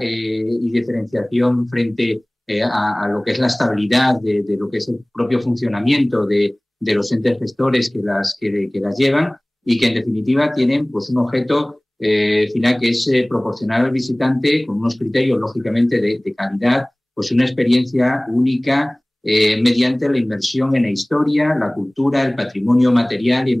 diferenciación frente a, a, lo que es la estabilidad de, de, lo que es el propio funcionamiento de, de los entes gestores que las, que, que las llevan y que en definitiva tienen pues un objeto eh, final que es eh, proporcionar al visitante con unos criterios lógicamente de, de calidad, pues una experiencia única eh, mediante la inmersión en la historia, la cultura, el patrimonio material y el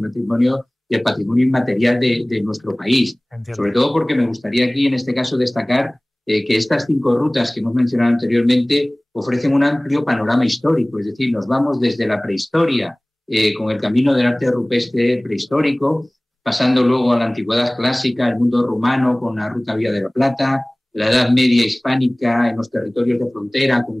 patrimonio, y el patrimonio inmaterial de, de nuestro país. Entiendo. Sobre todo porque me gustaría aquí en este caso destacar eh, que estas cinco rutas que hemos mencionado anteriormente ofrecen un amplio panorama histórico, es decir, nos vamos desde la prehistoria eh, con el camino del arte rupestre prehistórico, pasando luego a la antigüedad clásica, el mundo romano con la ruta Vía de la Plata, la Edad Media hispánica en los territorios de frontera con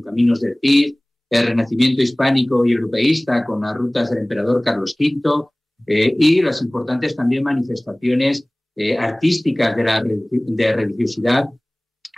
caminos del Cid, el Renacimiento hispánico y europeísta con las rutas del emperador Carlos V eh, y las importantes también manifestaciones eh, artísticas de, la, de religiosidad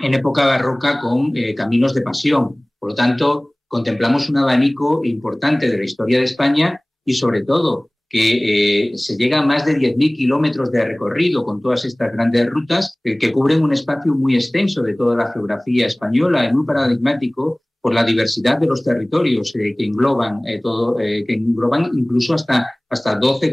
en época barroca con caminos de pasión. Por lo tanto, contemplamos un abanico importante de la historia de España y sobre todo que eh, se llega a más de 10.000 kilómetros de recorrido con todas estas grandes rutas eh, que cubren un espacio muy extenso de toda la geografía española y muy paradigmático por la diversidad de los territorios que engloban todo, que engloban incluso hasta, hasta 12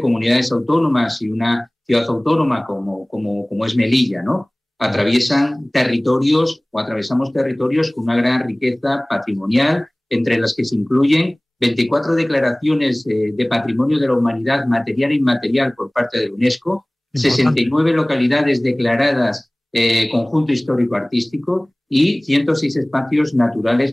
comunidades autónomas y una ciudad autónoma como, como, como es Melilla, ¿no? atraviesan territorios o atravesamos territorios con una gran riqueza patrimonial, entre las que se incluyen 24 declaraciones eh, de patrimonio de la humanidad material e inmaterial por parte de la UNESCO, 69 localidades declaradas eh, conjunto histórico-artístico y 106 espacios naturales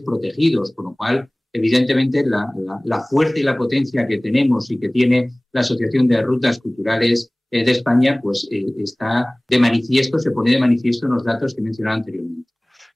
protegidos, con lo cual, evidentemente, la, la fuerza y la potencia que tenemos y que tiene la Asociación de Rutas Culturales eh, de España, pues eh, está de manifiesto, se pone de manifiesto en los datos que he mencionado anteriormente.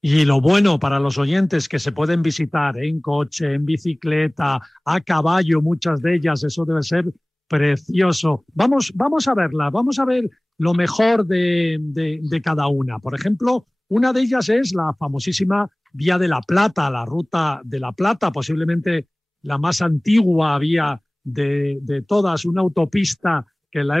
Y lo bueno para los oyentes que se pueden visitar en coche, en bicicleta, a caballo, muchas de ellas, eso debe ser precioso. Vamos, vamos a verla, vamos a ver lo mejor de, de, cada una. Por ejemplo, una de ellas es la famosísima Vía de la Plata, la Ruta de la Plata, posiblemente la más antigua vía de, de todas, una autopista que en la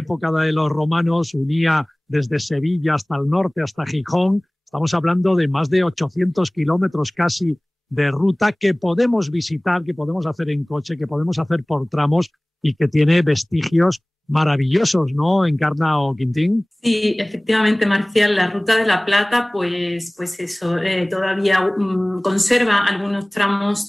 época de los romanos unía desde Sevilla hasta el norte, hasta Gijón. Estamos hablando de más de 800 kilómetros casi de ruta que podemos visitar, que podemos hacer en coche, que podemos hacer por tramos y que tiene vestigios maravillosos, ¿no? Encarna o Quintín. Sí, efectivamente, Marcial, la ruta de la Plata, pues, pues eso, eh, todavía mm, conserva algunos tramos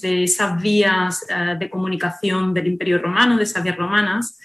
de esas vías eh, de comunicación del Imperio Romano, de esas vías romanas,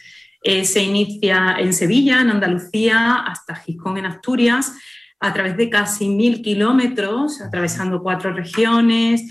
eh, se inicia en Sevilla, en Andalucía, hasta Gijón, en Asturias, a través de casi mil kilómetros, atravesando cuatro regiones.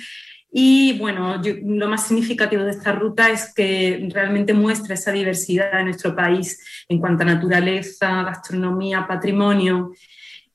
Y bueno, lo más significativo de esta ruta es que realmente muestra esa diversidad de nuestro país en cuanto a naturaleza, gastronomía, patrimonio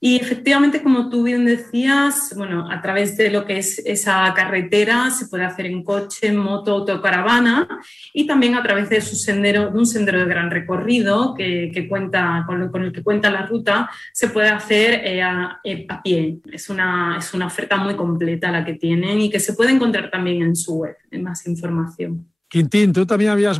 y efectivamente, como tú bien decías, bueno, a través de lo que es esa carretera se puede hacer en coche, en moto, autocaravana y también a través de, su sendero, de un sendero de gran recorrido que, cuenta, con, el que cuenta la ruta, se puede hacer eh, eh, a, pie. Es una, es una oferta muy completa la que tienen y que se puede encontrar también en su web, en más información. Quintín, tú también habías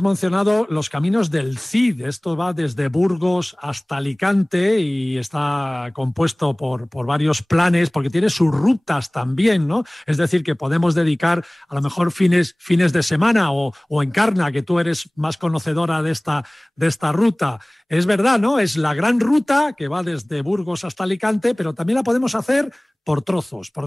mencionado los caminos del CID. Esto va desde Burgos hasta Alicante y está compuesto por, por, varios planes, porque tiene sus rutas también, ¿no? Es decir, que podemos dedicar a lo mejor fines, fines de semana o, o Encarna, que tú eres más conocedora de esta, de esta ruta. Es verdad, ¿no? Es la gran ruta que va desde Burgos hasta Alicante, pero también la podemos hacer por trozos, por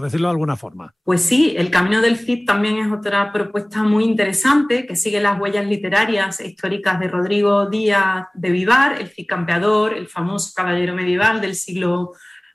decirlo de alguna forma. Pues sí, el Camino del Cid también es otra propuesta muy interesante que sigue las huellas literarias e históricas de Rodrigo Díaz de Vivar, el Cid campeador, el famoso caballero medieval del siglo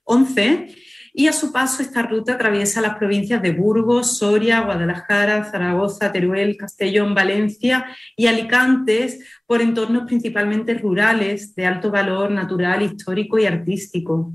XI. Y a su paso esta ruta atraviesa las provincias de Burgos, Soria, Guadalajara, Zaragoza, Teruel, Castellón, Valencia y Alicantes por entornos principalmente rurales de alto valor natural, histórico y artístico.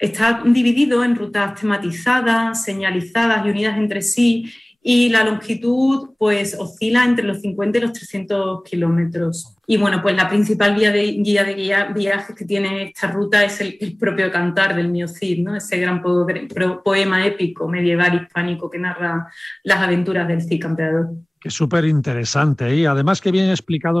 Está dividido en rutas tematizadas, señalizadas y unidas entre sí y la longitud pues oscila entre los 50 y los 300 kilómetros. Y bueno, pues la principal vía de, guía de viajes que tiene esta ruta es el, propio cantar del Miocid, ¿no? ese gran poema épico medieval hispánico que narra las aventuras del Cid campeador. Que súper interesante. Y además que bien explicado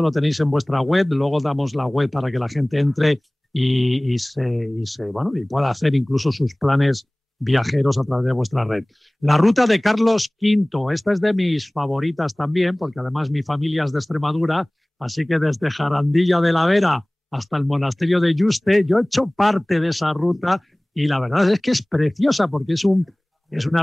lo tenéis en vuestra web. Luego damos la web para que la gente entre y, se, y pueda hacer incluso sus planes viajeros a través de vuestra red. La ruta de Carlos V, esta es de mis favoritas también, porque además mi familia es de Extremadura, así que desde Jarandilla de la Vera hasta el monasterio de Yuste, yo he hecho parte de esa ruta y la verdad es que es preciosa porque es, un, es una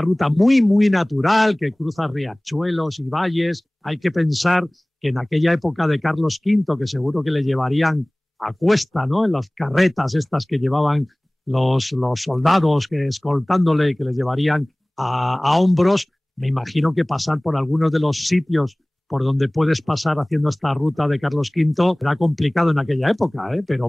ruta muy, muy natural que cruza riachuelos y valles. Hay que pensar que en aquella época de Carlos V, que seguro que le llevarían a cuesta, ¿no? En las carretas estas que llevaban los, los soldados que escoltándole, que les llevarían a, hombros. Me imagino que pasar por algunos de los sitios por donde puedes pasar haciendo esta ruta de Carlos V era complicado en aquella época, ¿eh? pero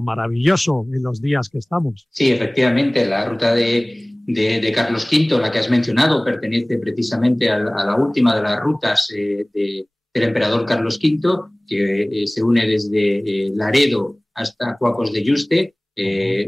maravilloso en los días que estamos. Sí, efectivamente, la ruta de, de, Carlos V, la que has mencionado, pertenece precisamente a, la última de las rutas eh, del emperador Carlos V, que se une desde Laredo hasta Cuacos de Yuste,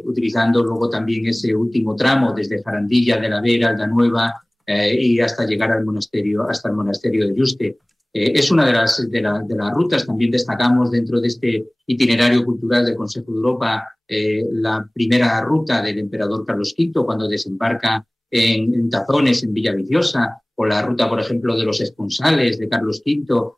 utilizando luego también ese último tramo desde Jarandilla de la Vera, Alda Nueva y hasta llegar al monasterio, hasta el monasterio de Yuste. Eh, es una de las, de, las rutas, también destacamos dentro de este itinerario cultural del Consejo de Europa eh, la primera ruta del emperador Carlos V cuando desembarca en, Tazones, en Villaviciosa, o la ruta, por ejemplo, de los esponsales de Carlos V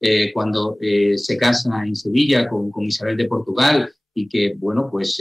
eh, cuando se casa en Sevilla con, Isabel de Portugal y que, bueno, pues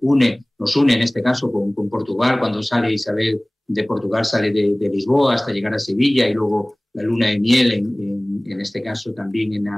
une, nos une en este caso con, Portugal. Cuando sale Isabel de Portugal, sale de, Lisboa hasta llegar a Sevilla y luego la luna de miel en en este caso también en,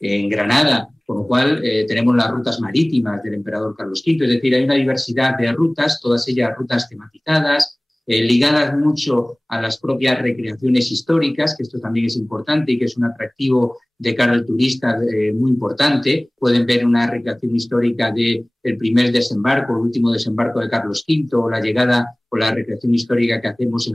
en Granada, con lo cual eh, tenemos las rutas marítimas del emperador Carlos V, es decir, hay una diversidad de rutas, todas ellas rutas tematizadas, eh, ligadas mucho a las propias recreaciones históricas, que esto también es importante y que es un atractivo de cara al turista eh, muy importante. Pueden ver una recreación histórica del el primer desembarco, el último desembarco de Carlos V, o la llegada o la recreación histórica que hacemos en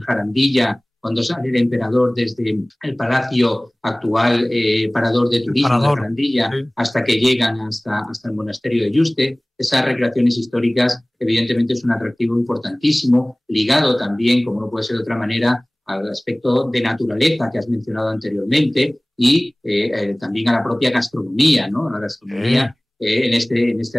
Jarandilla cuando sale el emperador desde el palacio actual, eh, parador de turismo de Grandilla, hasta que llegan hasta, hasta el monasterio de Yuste. Esas recreaciones históricas, evidentemente, es un atractivo importantísimo, ligado también, como no puede ser de otra manera, al aspecto de naturaleza que has mencionado anteriormente y eh, eh, también a la propia gastronomía, ¿no? A la gastronomía en, este, en este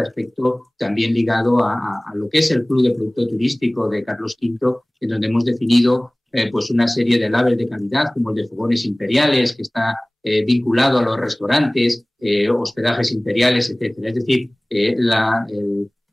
aspecto también ligado a, a, lo que es el Club de Producto Turístico de Carlos V, en donde hemos definido eh, pues una serie de labels de calidad, como el de fogones imperiales, que está eh, vinculado a los restaurantes, eh, hospedajes imperiales, etc. Es decir, la,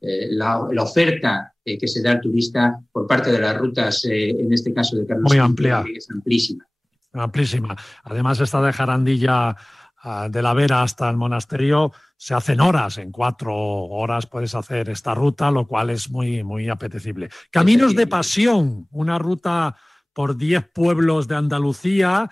la, oferta que se da al turista por parte de las rutas, en este caso de Carlos Muy amplia. es amplísima. Amplísima. Además, esta de Jarandilla ah, de la Vera hasta el monasterio se hacen horas, en cuatro horas puedes hacer esta ruta, lo cual es muy, muy apetecible. Caminos de Pasión, una ruta por 10 pueblos de Andalucía,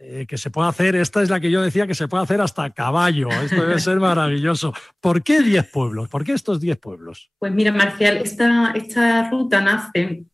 eh, que se puede hacer, esta es la que yo decía que se puede hacer hasta caballo, esto debe ser maravilloso. ¿Por qué 10 pueblos? ¿Por qué estos 10 pueblos? Pues mira, Marcial, esta, esta ruta nace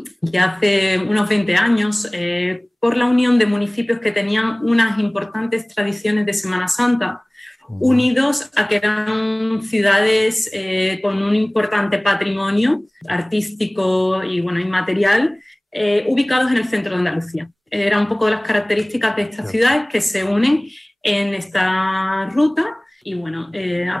ya hace unos 20 años eh, por la unión de municipios que tenían unas importantes tradiciones de Semana Santa, unidos a que eran ciudades eh, con un importante patrimonio artístico y bueno, inmaterial eh, ubicados en el centro de Andalucía. Era un poco de las características de estas ciudades que se unen en esta ruta y bueno, eh, a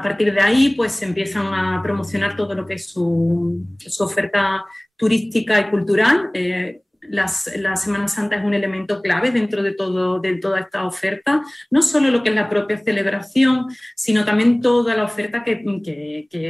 partir de ahí pues se empiezan a promocionar todo lo que es su, oferta turística y cultural. Eh, la Semana Santa es un elemento clave dentro de, todo, de toda esta oferta, no solo lo que es la propia celebración, sino también toda la oferta que,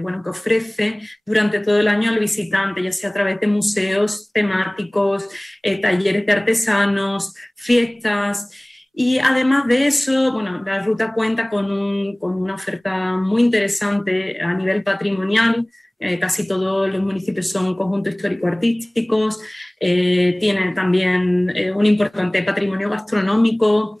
bueno, que ofrece durante todo el año al visitante, ya sea a través de museos temáticos, eh, talleres de artesanos, fiestas. Y además de eso, bueno, la ruta cuenta con, con una oferta muy interesante a nivel patrimonial, eh, casi todos los municipios son conjuntos histórico-artísticos, eh, tienen también eh, un importante patrimonio gastronómico,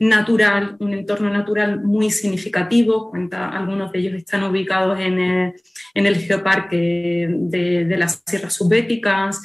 natural, un entorno natural muy significativo. Cuenta, algunos de ellos están ubicados en el, en el geoparque de, las sierras subbéticas,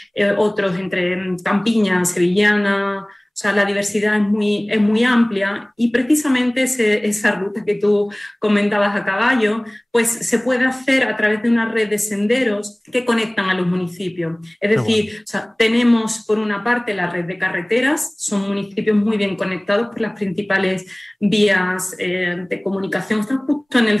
otros entre Campiña, Sevillana, sea, la diversidad es muy, es muy amplia y precisamente esa ruta que tú comentabas a caballo, pues se puede hacer a través de una red de senderos que conectan a los municipios. Es decir, tenemos por una parte la red de carreteras, son municipios muy bien conectados por las principales vías eh, de comunicación, están justo en el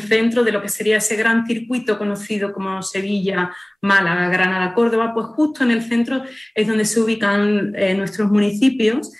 centro de lo que sería ese gran circuito conocido como Sevilla, Málaga, Granada, Córdoba, pues justo en el centro es donde se ubican eh, nuestros municipios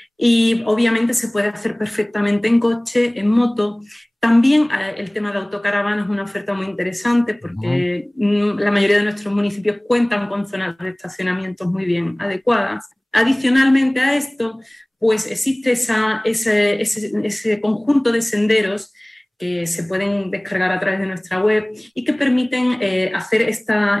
y obviamente se puede hacer perfectamente en coche, en moto. También eh, el tema de autocaravana es una oferta muy interesante porque la mayoría de nuestros municipios cuentan con zonas de estacionamiento muy bien adecuadas. Adicionalmente a esto, pues existe esa, ese, ese, ese conjunto de senderos que se pueden descargar a través de nuestra web y que permiten eh, hacer esta,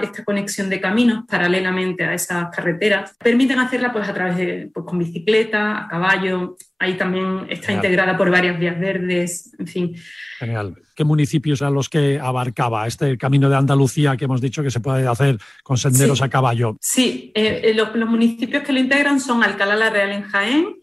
esta, conexión de caminos paralelamente a esas carreteras. Permiten hacerla pues, a través de pues, con bicicleta, a caballo. Ahí también está integrada por varias vías verdes, en fin. Genial. ¿Qué municipios eran los que abarcaba este camino de Andalucía que hemos dicho que se puede hacer con senderos a caballo? Sí, eh, eh, los, los municipios que lo integran son Alcalá la Real en Jaén,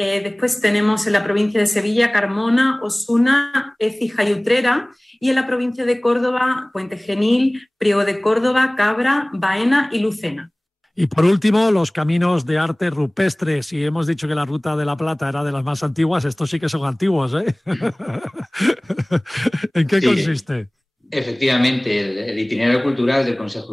eh, después tenemos en la provincia de Sevilla Carmona, Osuna, Écija y Utrera. Y en la provincia de Córdoba, Puente Genil, Priego de Córdoba, Cabra, Baena y Lucena. Y por último, los caminos de arte rupestre. Si hemos dicho que la Ruta de la Plata era de las más antiguas, estos sí que son antiguos. ¿eh? ¿En qué consiste? Efectivamente, el, itinerario cultural del Consejo de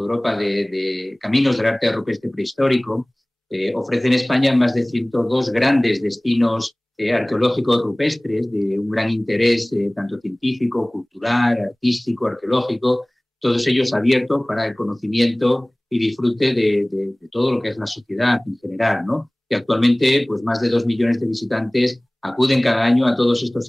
Europa de, de Caminos del Arte Rupestre Prehistórico eh, ofrece en España más de 102 grandes destinos eh, arqueológicos rupestres de un gran interés eh, tanto científico, cultural, artístico, arqueológico, todos ellos abiertos para el conocimiento y disfrute de, todo lo que es la sociedad en general, ¿no? Que actualmente, pues más de dos millones de visitantes acuden cada año a todos estos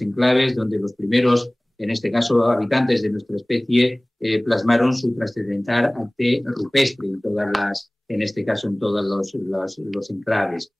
enclaves donde los primeros en este caso habitantes de nuestra especie, plasmaron su trascendental arte rupestre en todas las, en este caso en todos los, los, enclaves.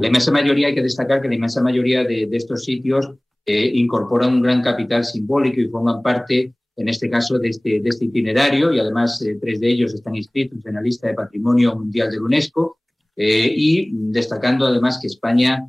La inmensa mayoría, hay que destacar que la inmensa mayoría de, estos sitios eh, incorporan un gran capital simbólico y forman parte, en este caso, de este, de este itinerario, y además eh, tres de ellos están inscritos en la lista de Patrimonio Mundial de la UNESCO, eh, y destacando además que España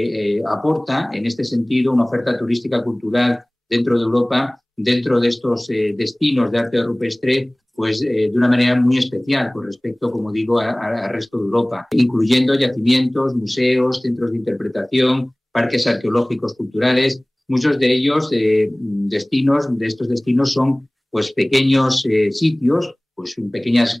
aporta, en este sentido, una oferta turística cultural dentro de Europa, dentro de estos destinos de arte rupestre pues eh, de una manera muy especial con respecto, como digo, al resto de Europa, incluyendo yacimientos, museos, centros de interpretación, parques arqueológicos culturales. Muchos de ellos, eh, destinos, de estos destinos son pues pequeños eh, sitios, pues pequeñas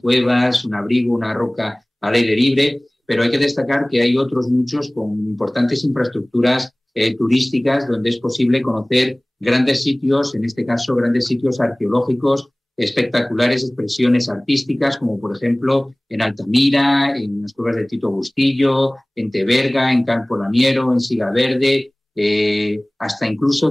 cuevas, un abrigo, una roca al aire libre, pero hay que destacar que hay otros muchos con importantes infraestructuras turísticas donde es posible conocer grandes sitios, en este caso grandes sitios arqueológicos espectaculares expresiones artísticas, como por ejemplo en Altamira, en las cuevas de Tito Bustillo, en Teberga, en Campo Lamiero, en Siga Verde, eh, hasta incluso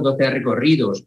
12 recorridos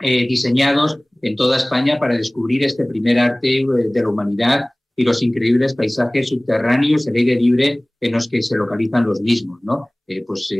eh, diseñados en toda España para descubrir este primer arte eh, de la humanidad y los increíbles paisajes subterráneos, el aire libre en los que se localizan los mismos. ¿no? pues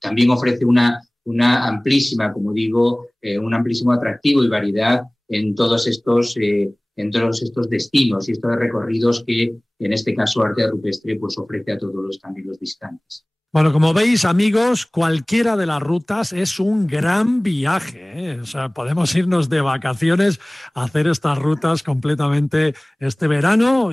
también ofrece una, una amplísima, como digo, un amplísimo atractivo y variedad en todos estos, eh, en todos estos destinos y estos recorridos que en este caso Arte Rupestre pues, ofrece a todos los, también los visitantes. Bueno, como veis, amigos, cualquiera de las rutas es un gran viaje. ¿eh? O sea, podemos irnos de vacaciones a hacer estas rutas completamente este verano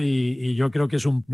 y, yo creo que es un,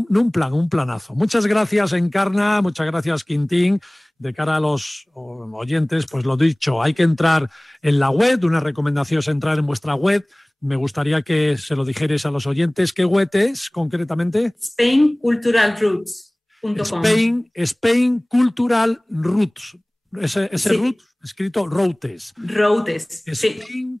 plan, un planazo. Muchas gracias, Encarna, muchas gracias, Quintín. De cara a los oyentes, pues lo dicho, hay que entrar en la web. Una recomendación es entrar en vuestra web. Me gustaría que se lo dijerais a los oyentes. ¿Qué web es concretamente? Spain Cultural Roots. Spain, Spain Cultural Roots. Ese, ese root escrito Routes. Routes. Spain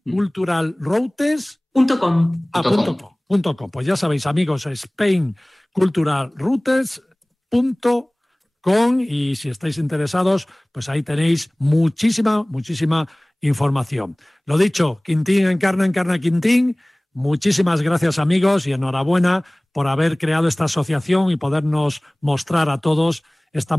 Cultural Routes. Punto com. Ah, punto com. Punto com. Pues ya sabéis, amigos, Spain Cultural Routes. Punto com. Y si estáis interesados, pues ahí tenéis muchísima, muchísima información. Lo dicho, Quintín encarna, encarna Quintín. Muchísimas gracias amigos y enhorabuena por haber creado esta asociación y podernos mostrar a todos estas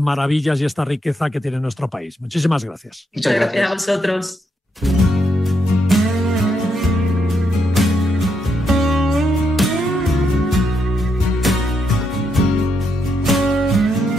maravillas y esta riqueza que tiene nuestro país. Muchísimas gracias. Muchas gracias a vosotros.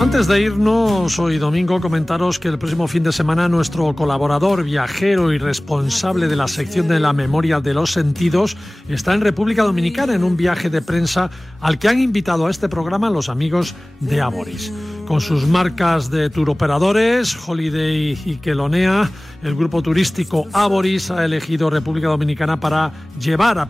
Antes de irnos hoy domingo, comentaros que el próximo fin de semana nuestro colaborador, viajero y responsable de la sección de la memoria de los sentidos está en República Dominicana en un viaje de prensa al que han invitado a este programa los amigos de Aboris. Con sus marcas de turoperadores, Holiday y Quelonea, el grupo turístico Aboris ha elegido República Dominicana para llevar a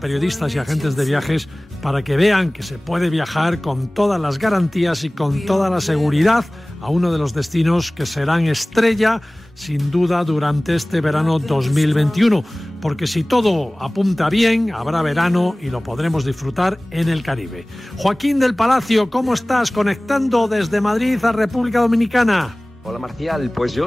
periodistas y agentes de viajes para que vean que se puede viajar con todas las garantías y con toda la seguridad a uno de los destinos que serán estrella sin duda durante este verano 2021, porque si todo apunta bien, habrá verano y lo podremos disfrutar en el Caribe. Joaquín del Palacio, ¿cómo estás conectando desde Madrid a República Dominicana? Hola Marcial, pues yo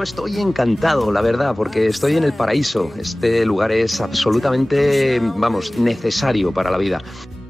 estoy encantado, la verdad, porque estoy en el paraíso. Este lugar es absolutamente, vamos, necesario para la vida.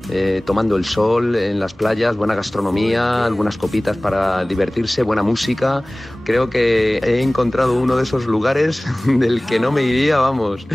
Eh, tomando el sol en las playas, buena gastronomía, algunas copitas para divertirse, buena música. Creo que he encontrado uno de esos lugares del que no me iría, vamos,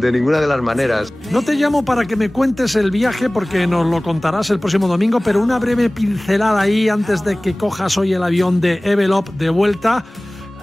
de ninguna de las maneras. No te llamo para que me cuentes el viaje porque nos lo contarás el próximo domingo, pero una breve pincelada ahí antes de que cojas hoy el avión de Evelop de vuelta.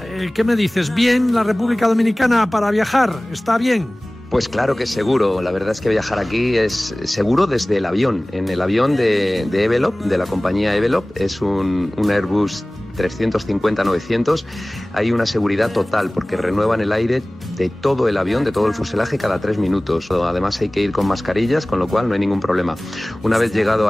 Eh, ¿Qué me dices? ¿Bien la República Dominicana para viajar? ¿Está bien? Pues claro que es seguro. La verdad es que viajar aquí es seguro desde el avión. En el avión de, de Evelop, de la compañía Evelop, es un, un Airbus 350-900, hay una seguridad total porque renuevan el aire de todo el avión, de todo el fuselaje cada tres minutos. Además hay que ir con mascarillas, con lo cual no hay ningún problema. Una vez llegado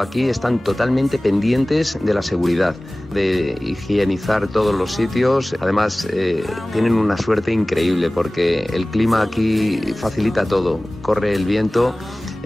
aquí están totalmente pendientes de la seguridad, de higienizar todos los sitios. Además eh, tienen una suerte increíble porque el clima aquí facilita todo. Corre el viento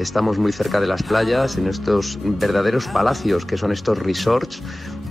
estamos muy cerca de las playas, en estos verdaderos palacios que son estos resorts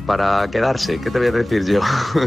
para quedarse. ¿Qué te voy a decir yo?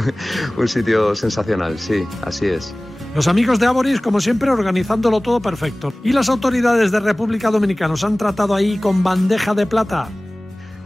Un sitio sensacional, sí, así es. Los amigos de Aboris, como siempre, organizándolo todo perfecto. ¿Y las autoridades de República Dominicana os han tratado ahí con bandeja de plata?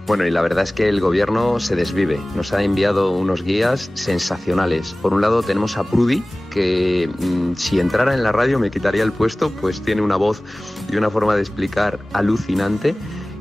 Bueno, y la verdad es que el gobierno se desvive. Nos ha enviado unos guías sensacionales. Por un lado tenemos a Prudy, que mmm, si entrara en la radio me quitaría el puesto, pues tiene una voz y una forma de explicar alucinante.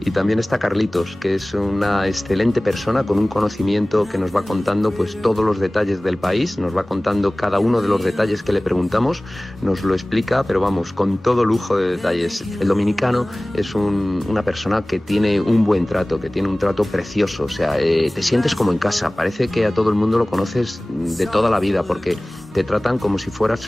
Y también está Carlitos, que es una excelente persona con un conocimiento que nos va contando pues todos los detalles del país, nos va contando cada uno de los detalles que le preguntamos, nos lo explica, pero vamos, con todo lujo de detalles. El dominicano es un, una persona que tiene un buen trato, que tiene un trato precioso, o sea, eh, te sientes como en casa, parece que a todo el mundo lo conoces de toda la vida, porque te tratan como si fueras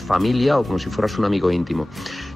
familia o como si fueras un amigo íntimo.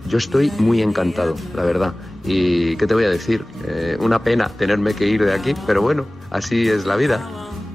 Yo estoy muy encantado, la verdad. Y qué te voy a decir, eh, una pena tenerme que ir de aquí, pero bueno, así es la vida.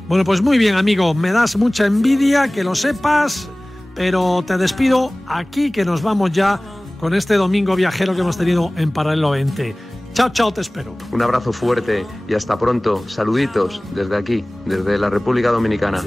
Bueno, pues muy bien, amigo, me das mucha envidia, que lo sepas, pero te despido aquí que nos vamos ya con este domingo viajero que hemos tenido en Paralelo 20. Chao, chao, te espero. Un abrazo fuerte y hasta pronto. Saluditos desde aquí, desde la República Dominicana.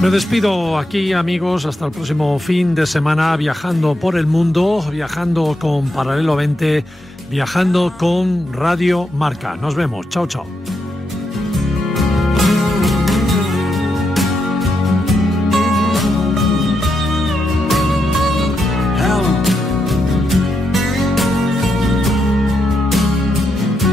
Me despido aquí amigos hasta el próximo fin de semana viajando por el mundo, viajando con Paralelo 20, viajando con Radio Marca. Nos vemos, chao chao.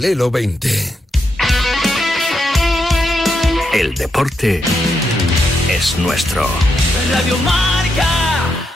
Paralelo 20. El deporte es nuestro. Radio Marca.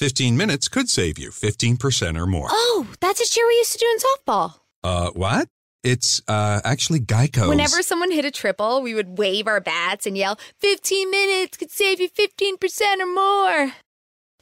Fifteen minutes could save you 15% or more. Oh, that's a cheer we used to do in softball. Uh, what? It's uh, actually Geico. Whenever someone hit a triple, we would wave our bats and yell, 15 minutes could save you 15% or more.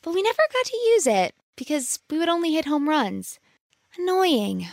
But we never got to use it because we would only hit home runs. Annoying.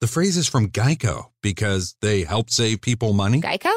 The phrase is from Geico because they help save people money. Geico?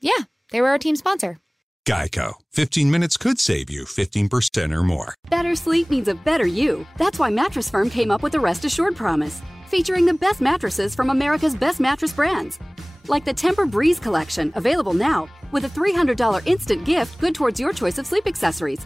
Yeah, they were our team sponsor. Geico. 15 minutes could save you 15% or more. Better sleep means a better you. That's why Mattress Firm came up with the Rest Assured promise, featuring the best mattresses from America's best mattress brands. Like the Temper Breeze collection, available now, with a $300 instant gift good towards your choice of sleep accessories.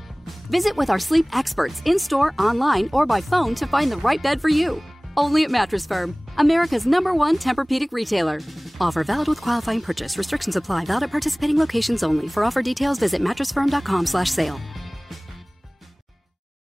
Visit with our sleep experts in store, online, or by phone to find the right bed for you. Only at Mattress Firm, America's number one Tempur-Pedic retailer. Offer valid with qualifying purchase. Restrictions apply. Valid at participating locations only. For offer details, visit mattressfirm.com/sale.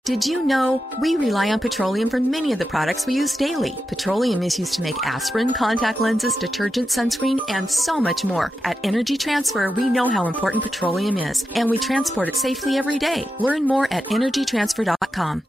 Did you know we rely on petroleum for many of the products we use daily? Petroleum is used to make aspirin, contact lenses, detergent, sunscreen, and so much more. At Energy Transfer, we know how important petroleum is, and we transport it safely every day. Learn more at energytransfer.com.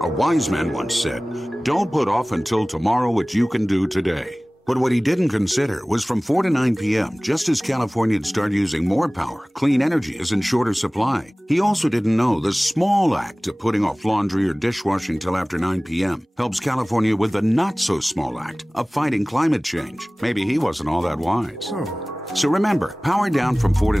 A wise man once said, Don't put off until tomorrow what you can do today. But what he didn't consider was from 4 to 9 p.m., just as Californians start using more power, clean energy is in shorter supply. He also didn't know the small act of putting off laundry or dishwashing till after 9 p.m. helps California with the not so small act of fighting climate change. Maybe he wasn't all that wise. Oh. So remember, power down from 4 to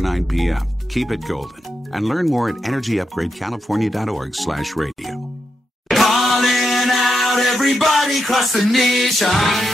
9 p.m. Keep it golden. And learn more at energyupgradecalifornia.org slash radio.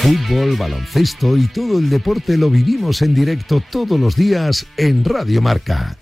Fútbol, baloncesto y todo el deporte lo vivimos en directo todos los días en Radio Marca.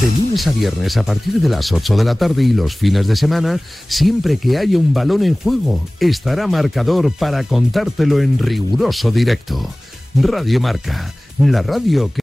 De lunes a viernes a partir de las 8 de la tarde y los fines de semana, siempre que haya un balón en juego, estará marcador para contártelo en riguroso directo. Radio Marca, la radio que...